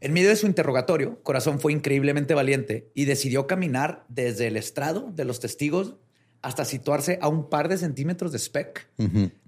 En medio de su interrogatorio, Corazón fue increíblemente valiente y decidió caminar desde el estrado de los testigos hasta situarse a un par de centímetros de Speck.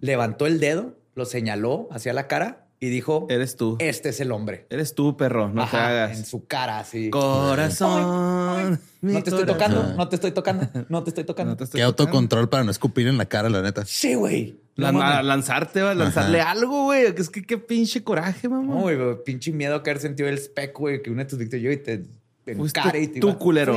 Levantó el dedo, lo señaló hacia la cara y dijo: Eres tú. Este es el hombre. Eres tú, perro. No te hagas. En su cara, así. Corazón. No te estoy corazón. tocando, no te estoy tocando, no te estoy tocando. No te estoy Qué tocando. autocontrol para no escupir en la cara, la neta. Sí, güey. La- lanzarte, va, lanzarle algo, güey. Es que qué pinche coraje, mamá. No, güey, pinche miedo que haber sentido el spec, güey, que una de tus víctimas yo y te encare y te tú, iba- culero.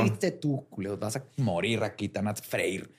Fuiste tú, culero. Vas a morir aquí, te a freír.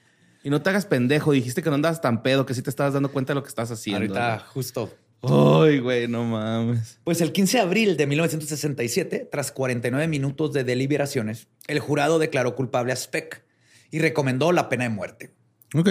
Y no te hagas pendejo. Dijiste que no andabas tan pedo, que sí te estabas dando cuenta de lo que estás haciendo. Ahorita, justo. Ay, güey, no mames. Pues el 15 de abril de 1967, tras 49 minutos de deliberaciones, el jurado declaró culpable a Speck y recomendó la pena de muerte. Ok.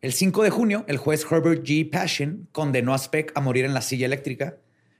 El 5 de junio, el juez Herbert G. Passion condenó a Speck a morir en la silla eléctrica,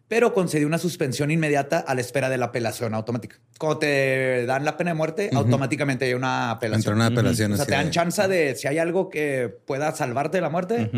pero concedió una suspensión inmediata a la espera de la apelación automática. Cuando te dan la pena de muerte, automáticamente hay una apelación. Entra una apelación O sea, te dan de- chance de si hay algo que pueda salvarte de la muerte,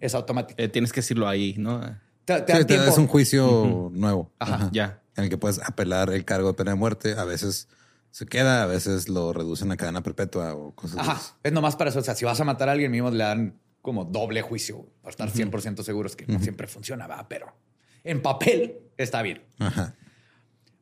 es automático. Eh, tienes que decirlo ahí, ¿no? Te, te Sí, dan te- tiempo. es un juicio nuevo. Ajá, ya. En el que puedes apelar el cargo de pena de muerte. A veces se queda, a veces lo reducen a cadena perpetua o cosas Ajá. así. Es nomás para eso. O sea, si vas a matar a alguien mismo, le dan como doble juicio para estar 100% seguros que no siempre funciona, va, pero en papel está bien. Ajá.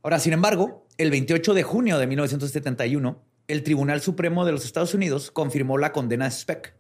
Ahora, sin embargo, el 28 de junio de 1971, el Tribunal Supremo de los Estados Unidos confirmó la condena de Speck,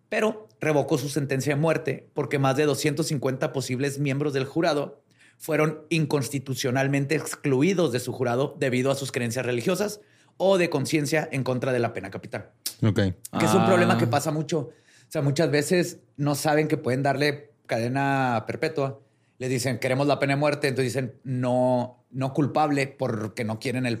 pero revocó su sentencia de muerte porque más de 250 posibles miembros del jurado fueron inconstitucionalmente excluidos de su jurado debido a sus creencias religiosas o de conciencia en contra de la pena capital. Ok. Que es un Ah. problema que pasa mucho. O sea, muchas veces no saben que pueden darle cadena perpetua. Le dicen, queremos la pena de muerte. Entonces dicen, no, no culpable porque no quieren el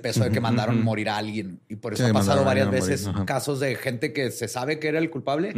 peso de que mandaron morir a alguien. Y por eso Sí, ha pasado varias morir, veces casos de gente que se sabe que era el culpable,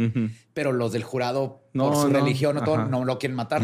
pero los del jurado, No, por su no. religión o todo, no lo quieren matar.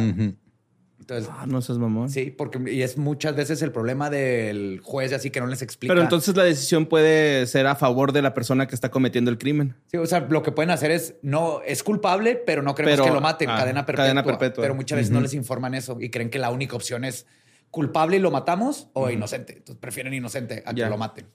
Entonces, Ah, no seas mamón. sí, porque y es muchas veces el problema del juez, así que no les explica. Pero entonces la decisión puede ser a favor de la persona que está cometiendo el crimen. Sí, o sea, lo que pueden hacer es, no, es culpable, pero no queremos Pero, que lo maten, ah, cadena perpetua. cadena perpetua. Pero muchas veces no les informan eso y creen que la única opción es culpable y lo matamos o inocente. Entonces prefieren inocente a que lo maten.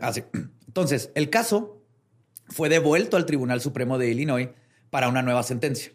Ah, sí. Entonces, el caso fue devuelto al Tribunal Supremo de Illinois para una nueva sentencia.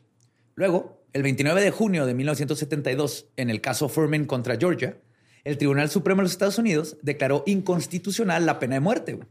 Luego, el 29 de junio de 1972, en el caso Furman contra Georgia, el Tribunal Supremo de los Estados Unidos declaró inconstitucional la pena de muerte. güey.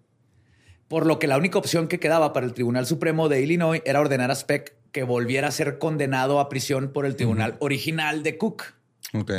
Por lo que la única opción que quedaba para el Tribunal Supremo de Illinois era ordenar a Speck que volviera a ser condenado a prisión por el tribunal original de Cook. Ok.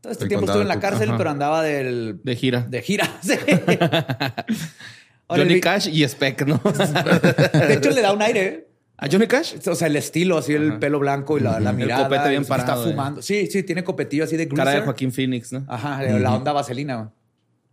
Todo este El tiempo estuvo en la Cook. cárcel, Ajá. pero andaba del, De gira. de gira. sí. Johnny Cash y Speck, ¿no? De hecho, le da un aire. ¿A Johnny Cash? O sea, el estilo, así el pelo blanco y la, la El mirada. copete bien y está parado, eh. fumando. Sí, sí, tiene copetillo así de Cara de greaser. Joaquín Phoenix, ¿no? Ajá, la onda vaselina. güey.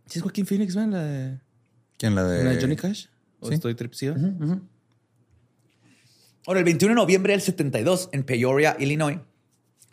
¿Sí es Joaquín Phoenix, man? ¿La de, ¿Quién la de, la de Johnny Cash? ¿O sí. estoy tripsiva? Ahora, el 21 de noviembre del 72, en Peoria, Illinois,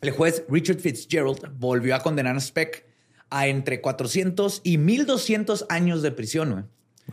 el juez Richard Fitzgerald volvió a condenar a Speck a entre 400 y 1200 años de prisión. güey.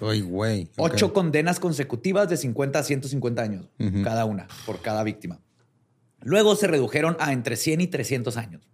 Ay, güey. ok. Ocho condenas consecutivas de 50 a 150 años, cada una, por cada víctima. Luego se redujeron a entre 100 y 300 años.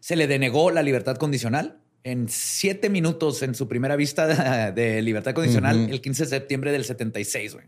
Se le denegó la libertad condicional en siete minutos en su primera vista de libertad condicional el 15 de septiembre del 76. güey.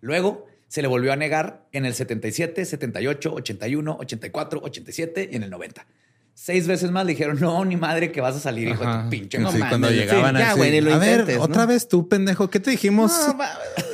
Luego se le volvió a negar en el 77, 78, 81, 84, 87 y en el 90. Seis veces más le dijeron, no, ni madre que vas a salir, hijo de tu pinche. Sí, No mames". cuando sí, llegaban ya, así, güey, ni lo A ver, ¿no? otra vez tú, pendejo. ¿Qué te dijimos? No,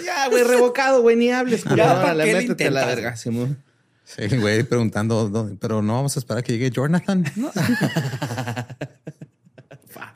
ya, güey, revocado, güey, ni hables. Ya. ¿para Órale, qué métete a la verga, Simón. Sí, güey, preguntando, pero no vamos a esperar a que llegue Jonathan.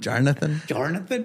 Jonathan. Jonathan.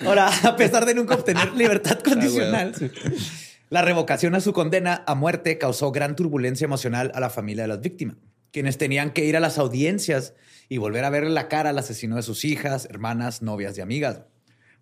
Ahora, a pesar de nunca obtener libertad condicional, la revocación a su condena a muerte causó gran turbulencia emocional a la familia de las víctimas, quienes tenían que ir a las audiencias y volver a verle la cara al asesino de sus hijas, hermanas, novias y amigas.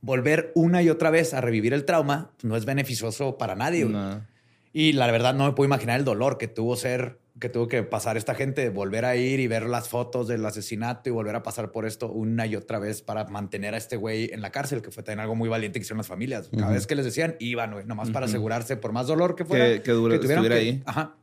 Volver una y otra vez a revivir el trauma no es beneficioso para nadie. No. Y la verdad no me puedo imaginar el dolor que tuvo ser, que tuvo que pasar esta gente, volver a ir y ver las fotos del asesinato y volver a pasar por esto una y otra vez para mantener a este güey en la cárcel, que fue también algo muy valiente que hicieron las familias. Cada vez que les decían, iban, güey, nomás para asegurarse, por más dolor que fuera, Que- que dure- tuvieran estuviera ahí. Ajá.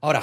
Ahora,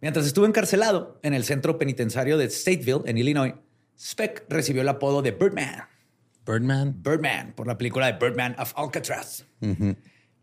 mientras estuvo encarcelado en el centro penitenciario de Stateville, en Illinois, Speck recibió el apodo de Birdman. Birdman. Birdman, por la película de Birdman of Alcatraz.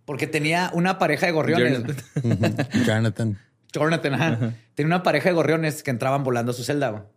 Porque tenía una pareja de gorriones. Jonathan. Jonathan. Jonathan, ajá. Tenía una pareja de gorriones que entraban volando a su celda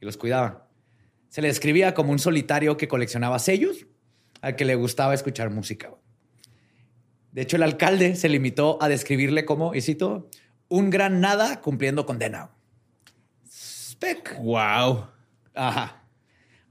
y los cuidaban. Se le describía como un solitario que coleccionaba sellos al que le gustaba escuchar música. De hecho, el alcalde se limitó a describirle como, y cito, un gran nada cumpliendo condena. Speck. Wow. Ajá.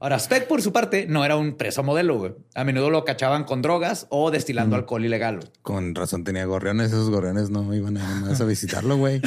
Ahora, Speck, por su parte, no era un preso modelo, güey. A menudo lo cachaban con drogas o destilando alcohol ilegal. güey. Con razón tenía gorriones. Esos gorriones no iban a ir más a visitarlo, güey.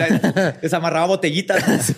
Les amarraba botellitas.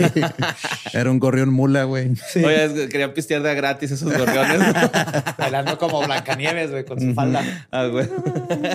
Era un gorrión mula, güey. Oye, es que querían pistear de gratis esos gorriones. Bailando como Blancanieves, güey, con su falda. ah, güey.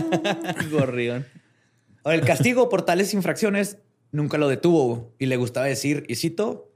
Gorrión. Ahora, el castigo por tales infracciones nunca lo detuvo y le gustaba decir, y cito,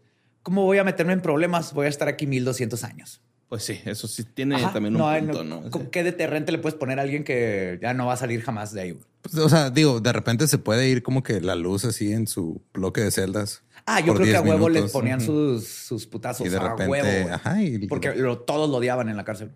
¿cómo voy a meterme en problemas? Voy a estar aquí 1200 años. Pues sí, eso sí tiene Ajá, también un no punto, no- ¿no? ¿con ¿Qué deterrente le puedes poner a alguien que ya no va a salir jamás de ahí? Pues, o sea, digo, de repente se puede ir como que la luz así en su bloque de celdas. Ah, yo creo que a 10 huevo les minutos. ponían Ujú. sus, sus putazos Y de a repente, huevo. ajá, y- Porque lo- todos lo odiaban en la cárcel.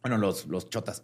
Bueno, los, los chotas.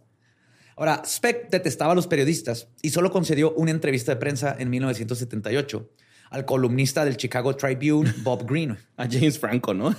Ahora, Speck detestaba a los periodistas y solo concedió una entrevista de prensa en 1978 al columnista del Chicago Tribune, Bob Green. A James Franco, ¿no?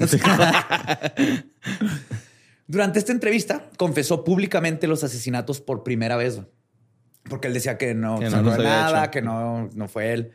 Durante esta entrevista confesó públicamente los asesinatos por primera vez. Porque él decía que no Que no nada, hecho. que no, no fue él.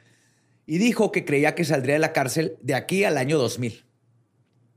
Y dijo que creía que saldría de la cárcel de aquí al año 2000.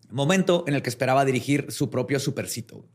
Momento en el que esperaba dirigir su propio supercito.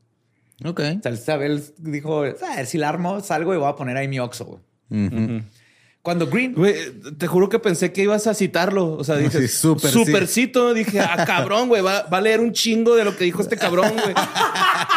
Ok. O sea, él dijo, a ver, si la armo, salgo y voy a poner ahí mi Oxxo. güey". Cuando Green... Güey, te juro que pensé que ibas a citarlo. O sea, dije, Sí, súper, sí. supercito. Dije, ah, cabrón, güey, va, va a leer un chingo de lo que dijo este cabrón, güey.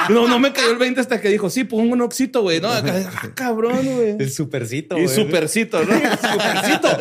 No, no me cayó el 20 hasta que dijo, sí, pongo un oxito, güey. No, acá, ah, cabrón, güey. El supercito. Y güey. supercito, ¿no? supercito.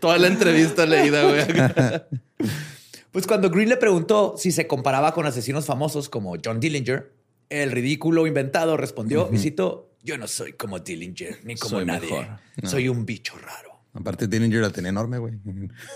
Toda la entrevista leída, güey. Pues cuando Green le preguntó si se comparaba con asesinos famosos como John Dillinger, el ridículo inventado respondió, y cito, yo no soy como Dillinger, ni como Soy nadie. mejor. Soy un bicho raro. Aparte, Dillinger la tenía enorme, güey.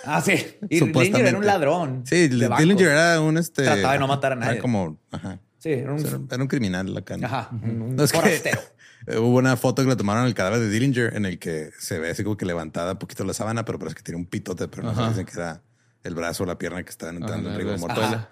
Ah, sí. Y Dillinger era un ladrón. Sí. Dillinger era un este. Trataba de no matar a era nadie. como, ajá. Sí, era O sea, un... Era un criminal acá. ¿no? Ajá, un No, es que forastero. hubo una foto que le tomaron el cadáver de Dillinger en el que se ve así como que levantada un poquito la sábana, pero parece que tiene un pitote, pero no se dicen que era el brazo o la pierna que estaban entrando en Ajá, rigor espuela.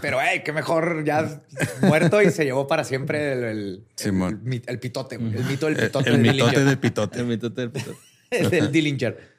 Pero, hey, qué mejor ya muerto y se llevó para siempre el, el, Simón. el mi- el pitote, el mito del El, pitote. el de mitote del pitote. El mitote del pitote. El del Dillinger.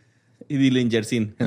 Y Dillinger sin.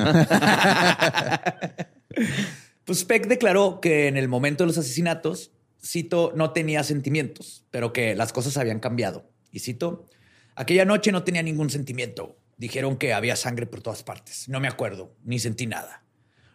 Pues Peck declaró que en el momento de los asesinatos, cito, no tenía sentimientos, pero que las cosas habían cambiado. Y cito, aquella noche no tenía ningún sentimiento. Dijeron que había sangre por todas partes. No me acuerdo, ni sentí nada.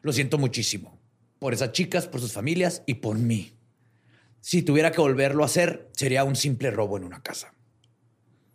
Lo siento muchísimo. Por esas chicas, por sus familias y por mí. Si tuviera que volverlo a hacer, sería un simple robo en una casa.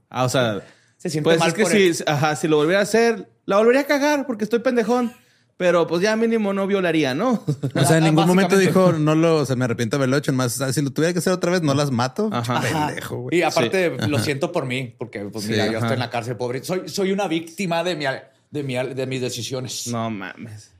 Ah, o sea, Se siente pues mal es que por si, él. ajá, si lo volviera a hacer, la volvería a cagar porque estoy pendejón. Pero pues ya mínimo no violaría, ¿no? O sea, en ningún momento dijo, no lo, o sea, me arrepiento de haberlo hecho. Más, si lo tuviera que hacer otra vez, no las mato. Ajá. Pendejo, güey. Y aparte, lo siento por mí, porque pues Sí, mira, yo estoy en la cárcel, pobre. Soy, soy una víctima de, mi, de, mi, de mis decisiones. no mames.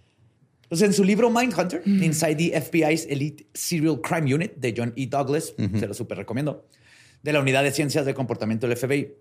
Pues en su libro Mindhunter, Inside the FBI's Elite Serial Crime Unit de John E. Douglas, se lo súper recomiendo, de la Unidad de Ciencias de Comportamiento del FBI,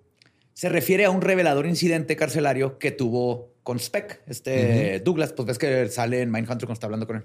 se refiere a un revelador incidente carcelario que tuvo con Speck, este Douglas, pues ves que sale en Mindhunter cuando está hablando con él.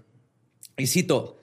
Y cito,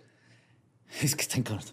es que está encabrado.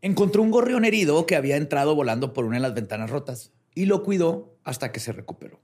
Encontró un gorrión herido que había entrado volando por una de las ventanas rotas y lo cuidó hasta que se recuperó.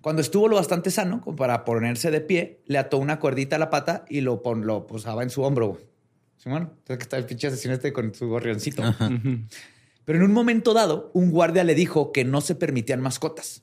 Cuando estuvo lo bastante sano como para ponerse de pie, le ató una cuerdita a la pata y lo, pon- lo posaba en su hombro. Simón, entonces que está el pinche asesino este con su gorrioncito. Pero en un momento dado, un guardia le dijo que no se permitían mascotas.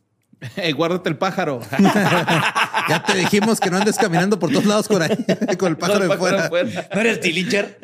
Ey, guárdate el pájaro. Ya te dijimos que no andes caminando por todos lados con, ahí, con el pájaro El de fuera. ¿No eres Dillinger?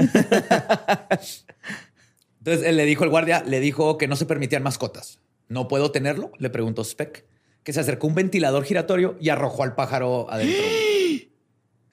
Entonces él le dijo al guardia, le dijo que no se permitían mascotas. ¿No puedo tenerlo? Le preguntó Speck, que se acercó un ventilador giratorio y arrojó al pájaro adentro.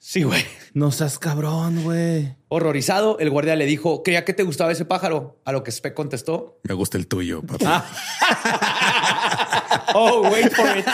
Sí, güey. No seas cabrón, güey. Horrorizado, el guardia le dijo, creía que te gustaba ese pájaro. A lo que Speck contestó, Me gusta el tuyo, papá. Ah. oh, wait for it.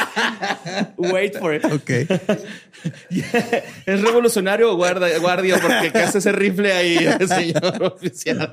Wait for it. Ok. ¿Es revolucionario o guarda, guardia? Porque ¿qué hace ese rifle ahí, señor oficial?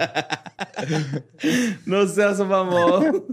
no seas mamón.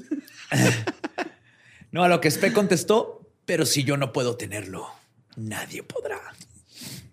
No, a lo que Speck contestó, pero si yo no puedo tenerlo, nadie podrá.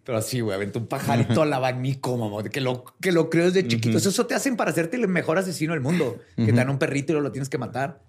Pero así, güey, aventó un pajarito al abanico, mamá, que lo, que lo creo desde chiquito. Eso, eso te hacen para hacerte el mejor asesino del mundo. Que te dan un perrito y lo tienes que matar.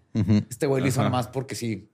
Este güey lo hizo nada más porque sí,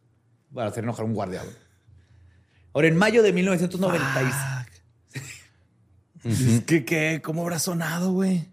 para hacer enojar a un guardia. güey. Ahora, en mayo de 1990, Es que, ¿qué? ¿Cómo habrá sonado, güey?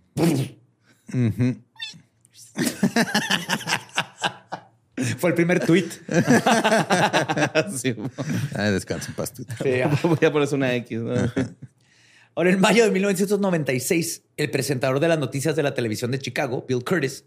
Fue el primer tweet. Sí, Ay, descansa en paz, Twitter. Sí, ah. voy a ponerse una X, ¿no? Ahora, en mayo de 1996, el presentador de las noticias de la televisión de Chicago, Bill Curtis,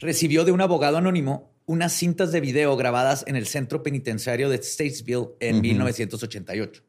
recibió de un abogado anónimo unas cintas de video grabadas en el centro penitenciario de Statesville en 1988.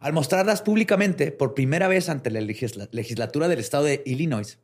Al mostrarlas públicamente por primera vez ante la legisla- legislatura del estado de Illinois,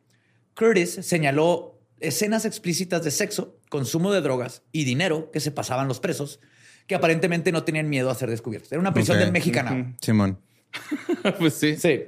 Curtis señaló escenas explícitas de sexo, consumo de drogas y dinero que se pasaban los presos, que aparentemente no tenían miedo a ser descubiertos. Era una prisión Ok. del mexicano. Simón. pues sí. Sí.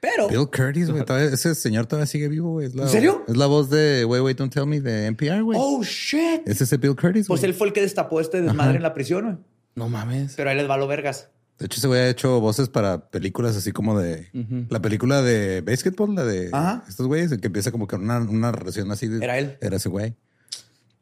Pero Bill Curtis, güey. Ese señor todavía sigue vivo, güey. Es la- ¿En serio? Es la voz de Wait, Wait, Don't Tell Me de NPR, güey. Oh, shit. Es ese Bill Curtis, Pues güey. él fue el que destapó este desmadre en la prisión, güey. No mames. Pero ahí les va lo vergas. De hecho, ese güey ha hecho voces para películas así como de... La película de Basketball, la de Ajá. estos güeyes, que empieza como con una, una relación así. De, Era él. Era ese güey.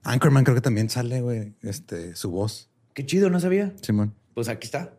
Anchorman creo que también sale, güey, este, su voz. Qué chido, no sabía. Simón. Pues aquí está.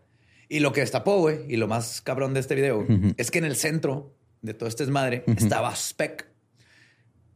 Y lo que destapó, güey, y lo más cabrón de este video, es que en el centro de todo este desmadre estaba Speck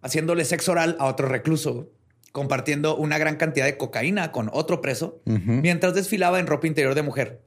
haciéndole sexo oral a otro recluso, compartiendo una gran cantidad de cocaína con otro preso, mientras desfilaba en ropa interior de mujer.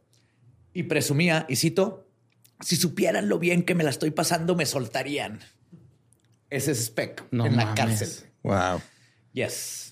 Y presumía, y cito, si supieran lo bien que me la estoy pasando, me soltarían. Ese es Speck No en la cárcel. Wow. Yes.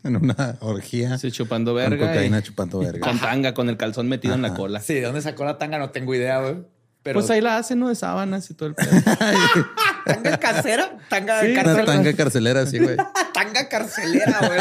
En una orgía. Sí, chupando con verga. cocaína y- chupando verga. Con tanga, con el calzón metido en la cola. Sí, ¿de dónde sacó la tanga? No tengo idea, güey. Pero Pues ahí la hacen, ¿no? De sábanas y todo el pedo. tanga casera, tanga Sí, Una carcelera. tanga carcelera, sí, güey. tanga carcelera, güey.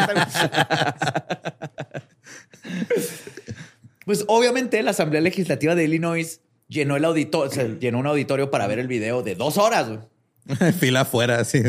pues obviamente la Asamblea Legislativa de Illinois llenó el auditorio, llenó un auditorio para ver el video de dos horas. güey. Fila afuera, así.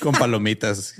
Con palomitas.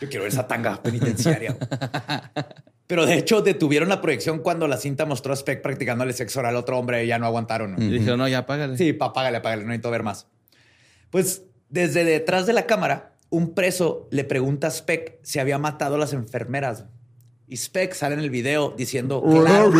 Yo quiero ver esa tanga penitenciaria. Pero de hecho detuvieron la proyección cuando la cinta mostró a Speck practicándole sexo oral a otro hombre y ya no aguantaron. ¿no? Y dijeron, no, ya págale. Sí, pa, págale, págale, no necesito ver más. Pues desde detrás de la cámara, un preso le pregunta a Speck si había matado a las enfermeras. Y Speck sale en el video diciendo, claro,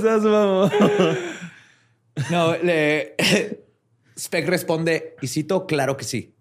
seas mamón. No, le... Speck responde, y cito, claro que sí.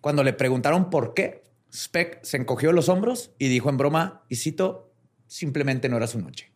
Cuando le preguntaron por qué, Speck se encogió los hombros y dijo en broma, y cito, simplemente no era su noche.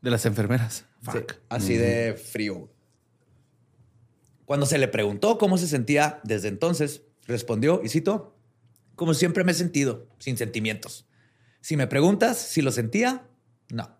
De las enfermeras. Sí, así de frío. Cuando se le preguntó cómo se sentía desde entonces, respondió, y cito, como siempre me he sentido, sin sentimientos. Si me preguntas si lo sentía, no.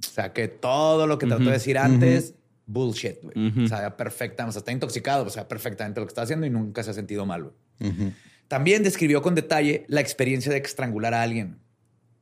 O sea, que todo lo que trató de decir antes, bullshit, güey. O sea, perfecta, o sea, está intoxicado, o sea, perfectamente lo que está haciendo y nunca se ha sentido mal, güey. También describió con detalle la experiencia de estrangular a alguien.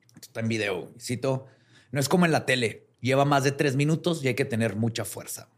Esto está en video. Cito, no es como en la tele. Lleva más de tres minutos y hay que tener mucha fuerza.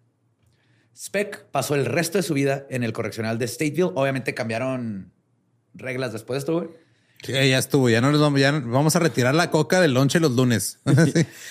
Speck pasó el resto de su vida en el correccional de Stateville. Obviamente cambiaron reglas después de esto, güey. Sí, ya estuvo. Ya no les vamos, ya vamos a retirar la coca del lonche los lunes.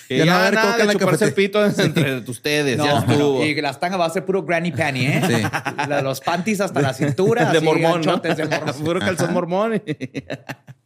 Sí. Ya ya, no va a haber nada coca de en la chuparse el pito entre ustedes. No, ya estuvo. y las tangas va a ser puro granny panty, ¿eh? Sí. La- los panties hasta la cintura. de así, mormón, ¿no? de mormón. Puro calzón mormón.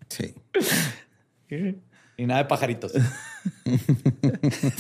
Sí. Y nada de pajaritos.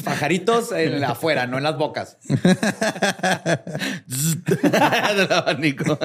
pajaritos en la afuera, no en las bocas. Del abanico.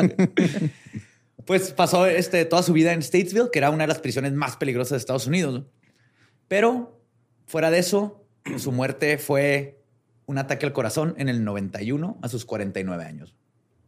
Pues pasó este, toda su vida en Statesville, que era una de las prisiones más peligrosas de Estados Unidos. ¿no? Pero fuera de eso, su muerte fue un ataque al corazón en el 91 a sus 49 años.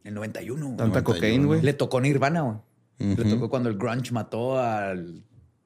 El 91. güey. Tanta 91. cocaína, güey. Le tocó Nirvana. güey. Le tocó cuando el grunge mató al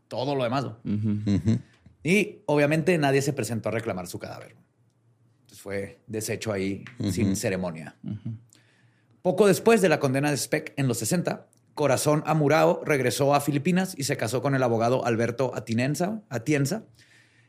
todo lo demás. Ujú. Y obviamente nadie se presentó a reclamar su cadáver. Entonces fue deshecho ahí sin ceremonia. Poco después de la condena de Speck en los 60, Corazón Amurao regresó a Filipinas y se casó con el abogado Alberto Atinenza, Atienza.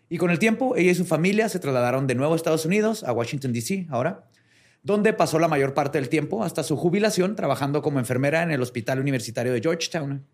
Y con el tiempo, ella y su familia se trasladaron de nuevo a Estados Unidos, a Washington, D.C. ahora, donde pasó la mayor parte del tiempo hasta su jubilación trabajando como enfermera en el Hospital Universitario de Georgetown.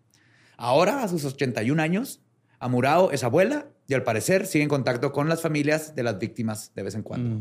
Ahora, a sus 81 años, Amurao es abuela y al parecer sigue en contacto con las familias de las víctimas de vez en cuando.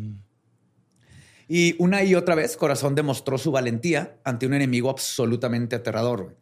Y una y otra vez, Corazón demostró su valentía ante un enemigo absolutamente aterrador.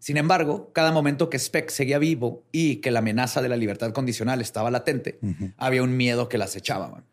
Sin embargo, cada momento que Speck seguía vivo y que la amenaza de la libertad condicional estaba latente, había un miedo que la acechaba. man.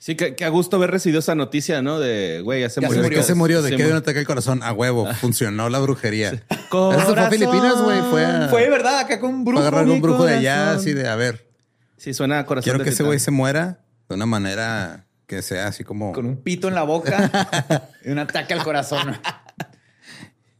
Sí, que, que a gusto haber recibido esa noticia, ¿no? De, güey, ya se Ya ¿De se murió. qué se murió? ¿De qué de un murió. ataque al corazón? A huevo. Funcionó la brujería. Eso fue a Filipinas, güey. Fue a, Fue verdad, acá con un fue brujo. a agarrar un brujo de allá, así de, a ver, Sí, suena a corazón. quiero de que ese güey se muera de una manera que sea así como... Con un pito en la boca y un ataque al corazón.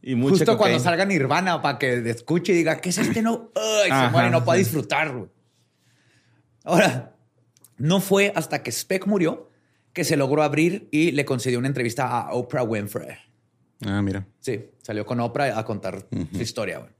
Y mucha Justo cuando salga Nirvana para que escuche y diga, ¿qué es este no? Ay, se Ajá, muere y no pueda sí. disfrutar. güey. Ahora, no fue hasta que Speck murió que se logró abrir y le concedió una entrevista a Oprah Winfrey. Ah, mira. Sí, salió con Oprah a contar su historia. güey.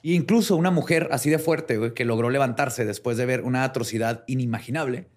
Y incluso una mujer así de fuerte güey, que logró levantarse después de ver una atrocidad inimaginable,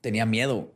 tenía miedo.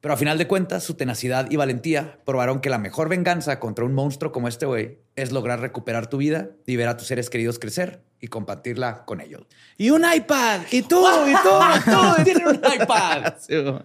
Pero a final de cuentas, su tenacidad y valentía probaron que la mejor venganza contra un monstruo como este güey es lograr recuperar tu vida y ver a tus seres queridos crecer y compartirla con ellos. Y un iPad. Y tú, y tú. ¡Todos tienen un iPad! Sí, güey.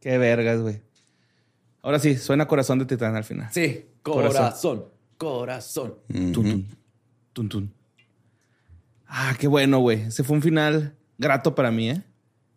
Qué vergas, güey. Ahora sí, suena corazón de titán al final. Sí, Corazón. corazón, corazón. Tun, tun. Tun, tun. Ah, qué bueno, güey. Ese fue un final grato para mí, ¿eh?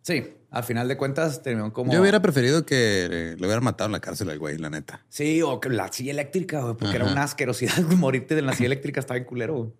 Sí, al final de cuentas terminó como... Yo hubiera preferido que eh, lo hubieran matado en la cárcel al güey, la neta. Sí, o que la silla eléctrica, güey, porque era una asquerosidad morirte de la silla eléctrica, estaba en culero. güey.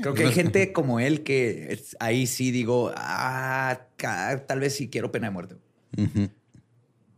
Creo que hay gente como él que es- ahí sí digo, ah, tal vez sí quiero pena de muerte.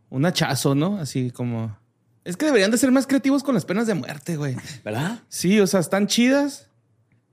Un hachazo, ¿no? Así como... Es que deberían de ser más creativos con las penas de muerte, güey. ¿Verdad? Sí, o sea, están chidas,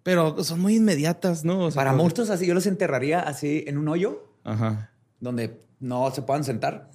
pero son muy inmediatas, ¿no? O sea, Para como- monstruos así, yo los enterraría así en un hoyo Ajá. Donde no se puedan sentar.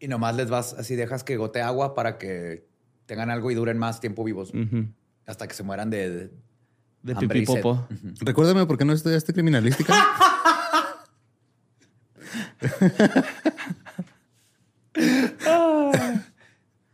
Y nomás les vas así, dejas que gote agua para que tengan algo y duren más tiempo vivos. Hasta que se mueran de, de, De popo. Recuérdame por qué no estudiaste criminalística.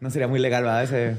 No sería muy legal, ¿verdad? Ese...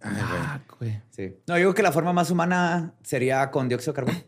Ah, güey. Sí. No, yo digo que la forma más humana sería con dióxido de carbono.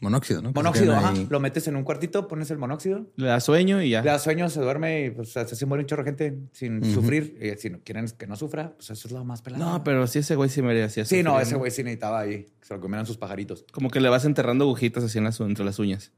Monóxido, ¿no? Monóxido, ajá. ahí. Lo metes en un cuartito, pones el monóxido, Le da sueño y ya. le da sueño, se duerme y pues así se muere un chorro de gente sin sufrir. Y si no quieren que no sufra, pues eso es lo más pelado. No, pero sí ese güey sí merecía Sí, no, ese güey sí necesitaba ahí que se lo comieran sus pajaritos. Como que le vas enterrando agujitas así en las, entre las uñas.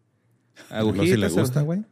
Luego Agujitas. si le gusta, güey.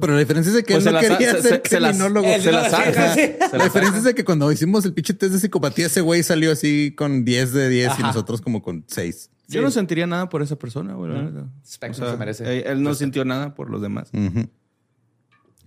Pero la diferencia es de que Pues él se no quería se- ser se- criminólogo. se las Sí, saca. La diferencia es de que cuando hicimos el pinche test de psicopatía, ese güey salió así con 10 de 10 y nosotros como con 6. Yo no sentiría nada por esa persona, güey. la se merece. Él, él no sintió nada por los demás.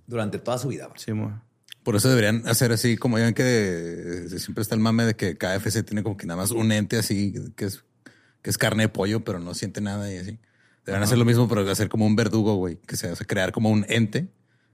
Durante toda su vida. Sí, mo. Por eso deberían hacer así, como ya que eh, siempre está el mame de que KFC tiene como que nada más un ente así, que es, que es carne de pollo, pero no siente nada y así. Deberían hacer lo mismo, pero hacer como un verdugo, güey, que sea, o sea, crear como un ente,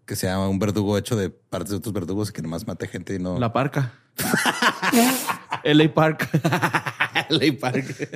que sea un verdugo hecho de partes de otros verdugos y que nomás mate gente y no... La parca. LA Park. LA Park.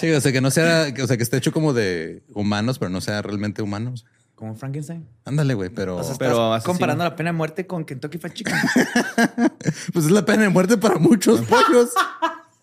Sí, o sea, que no sea, o sea, que esté hecho como de humanos, pero no sea realmente humanos. Como Frankenstein. Ándale, güey, pero... O sea, Pero asesino. comparando la pena de muerte con Kentucky Fried Chicken. pues es la pena de muerte para muchos pollos.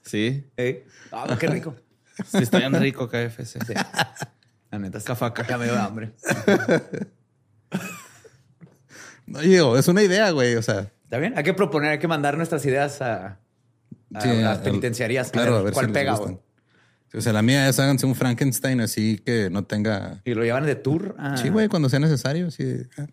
Sí. Ey. Ah, qué rico. Sí, está bien rico KFC. La neta. sí. Cafaca. Ya me dio hambre. No, digo, es una idea, güey, o sea... ¿Está bien? Hay que proponer, hay que mandar nuestras ideas a, a Sí, las penitenciarías. Claro, a a ver cuál si pega, güey. O sea, la mía es háganse un Frankenstein así que no tenga... Y lo llevan de tour. a- Sí, güey, cuando sea necesario. Sí. de- ah.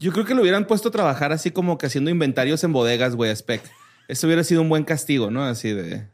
Yo creo que lo hubieran puesto a trabajar así como que haciendo inventarios en bodegas, güey, a Spec. Eso hubiera sido un buen castigo, ¿no? Así de...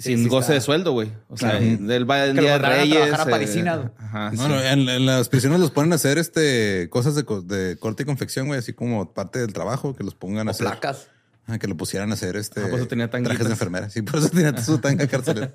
Sin sí goce está. de sueldo, güey. O sea, Claro. del va en Día de Reyes. trabajar a eh. Ajá, No, sí. no, en, en las prisiones los ponen a hacer este cosas de, de corte y confección, güey, así como parte del trabajo, que los pongan a hacer. placas. Ah, que lo pusieran a hacer este Ah, por eso tenía tanguitas. trajes de enfermera. Sí, por eso tenía su tanga carcelera.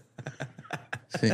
Sí.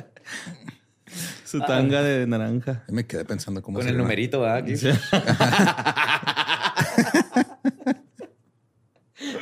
Su tanga de naranja. Me quedé pensando cómo Con se el numerito, ¿verdad? Aquí.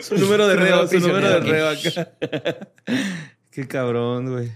Su número de reo, su número de reo acá. Qué cabrón, güey.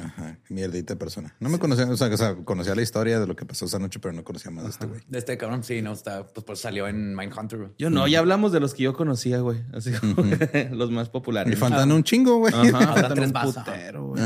Ajá, mierdita de persona. No me conocía, o sea, o sea, conocía la historia de lo que pasó esa noche, pero no conocía más de este güey. De este cabrón, sí, no está. Pues, pues salió en Mindhunter. güey. Yo no, ya hablamos de los que yo conocía, güey. Así como los más populares. Y faltan un chingo, güey. Ajá, Faltan tres un ajá. putero, güey.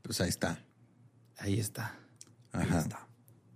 Pues ahí está. Ahí está. Ajá.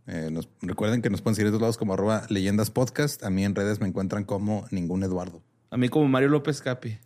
Eh, nos, recuerden que nos pueden seguir de todos lados como arroba leyendas podcast. A mí en redes me encuentran como ningún Eduardo. A mí como Mario López Capi.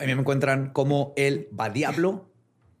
A mí me encuentran como el Va Diablo.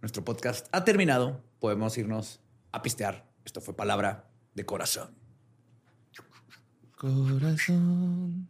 Nuestro podcast ha terminado. Podemos irnos a pistear. Esto fue palabra de corazón. Corazón.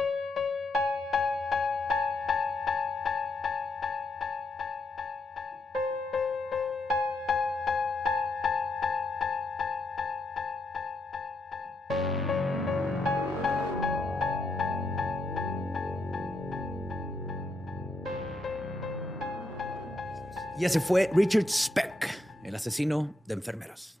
Y ese fue Richard Speck, el asesino de enfermeros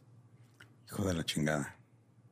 Hijo de la chingada.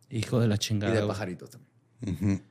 Hijo de la y chingada. de güey. pajaritos también.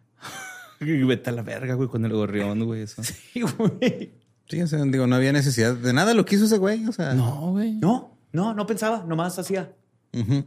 Vete a la verga, güey, con el gorrión, güey. Eso. Sí, güey. Sí, o sea, digo, no había necesidad de nada lo que hizo ese güey. O sea, No, güey. No, no, no pensaba, nomás hacía. Ujú.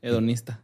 Hedonista.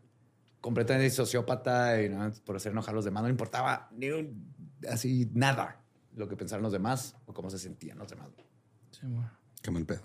Completamente sociópata y nada, por hacer enojar a los demás. No le importaba ni un- así nada lo que pensaran los demás o cómo se sentían los demás. Sí, güey. Qué mal pedo.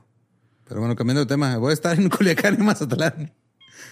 Pero bueno, cambiando de tema, voy a estar en Culiacán y Mazatlán.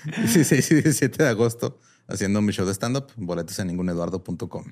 16 y 17 de agosto haciendo mi show de stand-up. Boletos en ninguneduardo.com.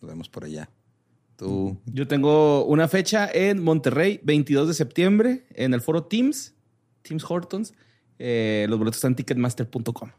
Nos vemos por allá. Tú. Yo tengo una fecha en Monterrey, 22 de septiembre, en el foro Teams, Teams Hortons. Eh, los boletos están en ticketmaster.com.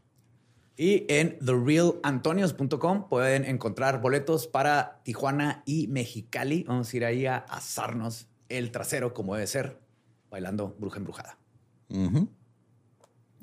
Y en therealantonios.com pueden encontrar boletos para Tijuana y Mexicali. Vamos a ir ahí a asarnos el trasero como debe ser, bailando bruja embrujada.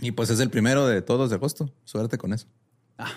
Y pues es el primero de todos de agosto. Suerte con eso. Ah.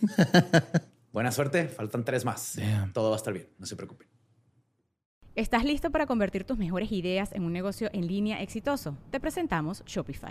Buena suerte, faltan tres más. Damn. Todo va a estar bien, no se preocupen. ¿Estás listo para convertir tus mejores ideas en un negocio en línea exitoso? Te presentamos Shopify.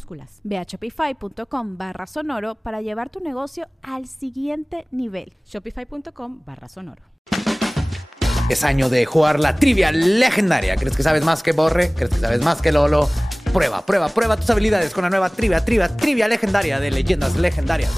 minúsculas. Ve a shopify.com barra sonoro para llevar tu negocio al siguiente nivel. Shopify.com barra sonoro. Es año de jugar la trivia legendaria. ¿Crees que sabes más que Borre? ¿Crees que sabes más que Lolo? Prueba, prueba, prueba tus habilidades con la nueva trivia, trivia, trivia legendaria de leyendas legendarias.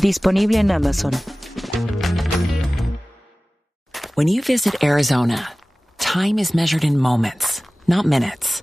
Disponible en Amazon. When you visit Arizona, time is measured in moments, not minutes.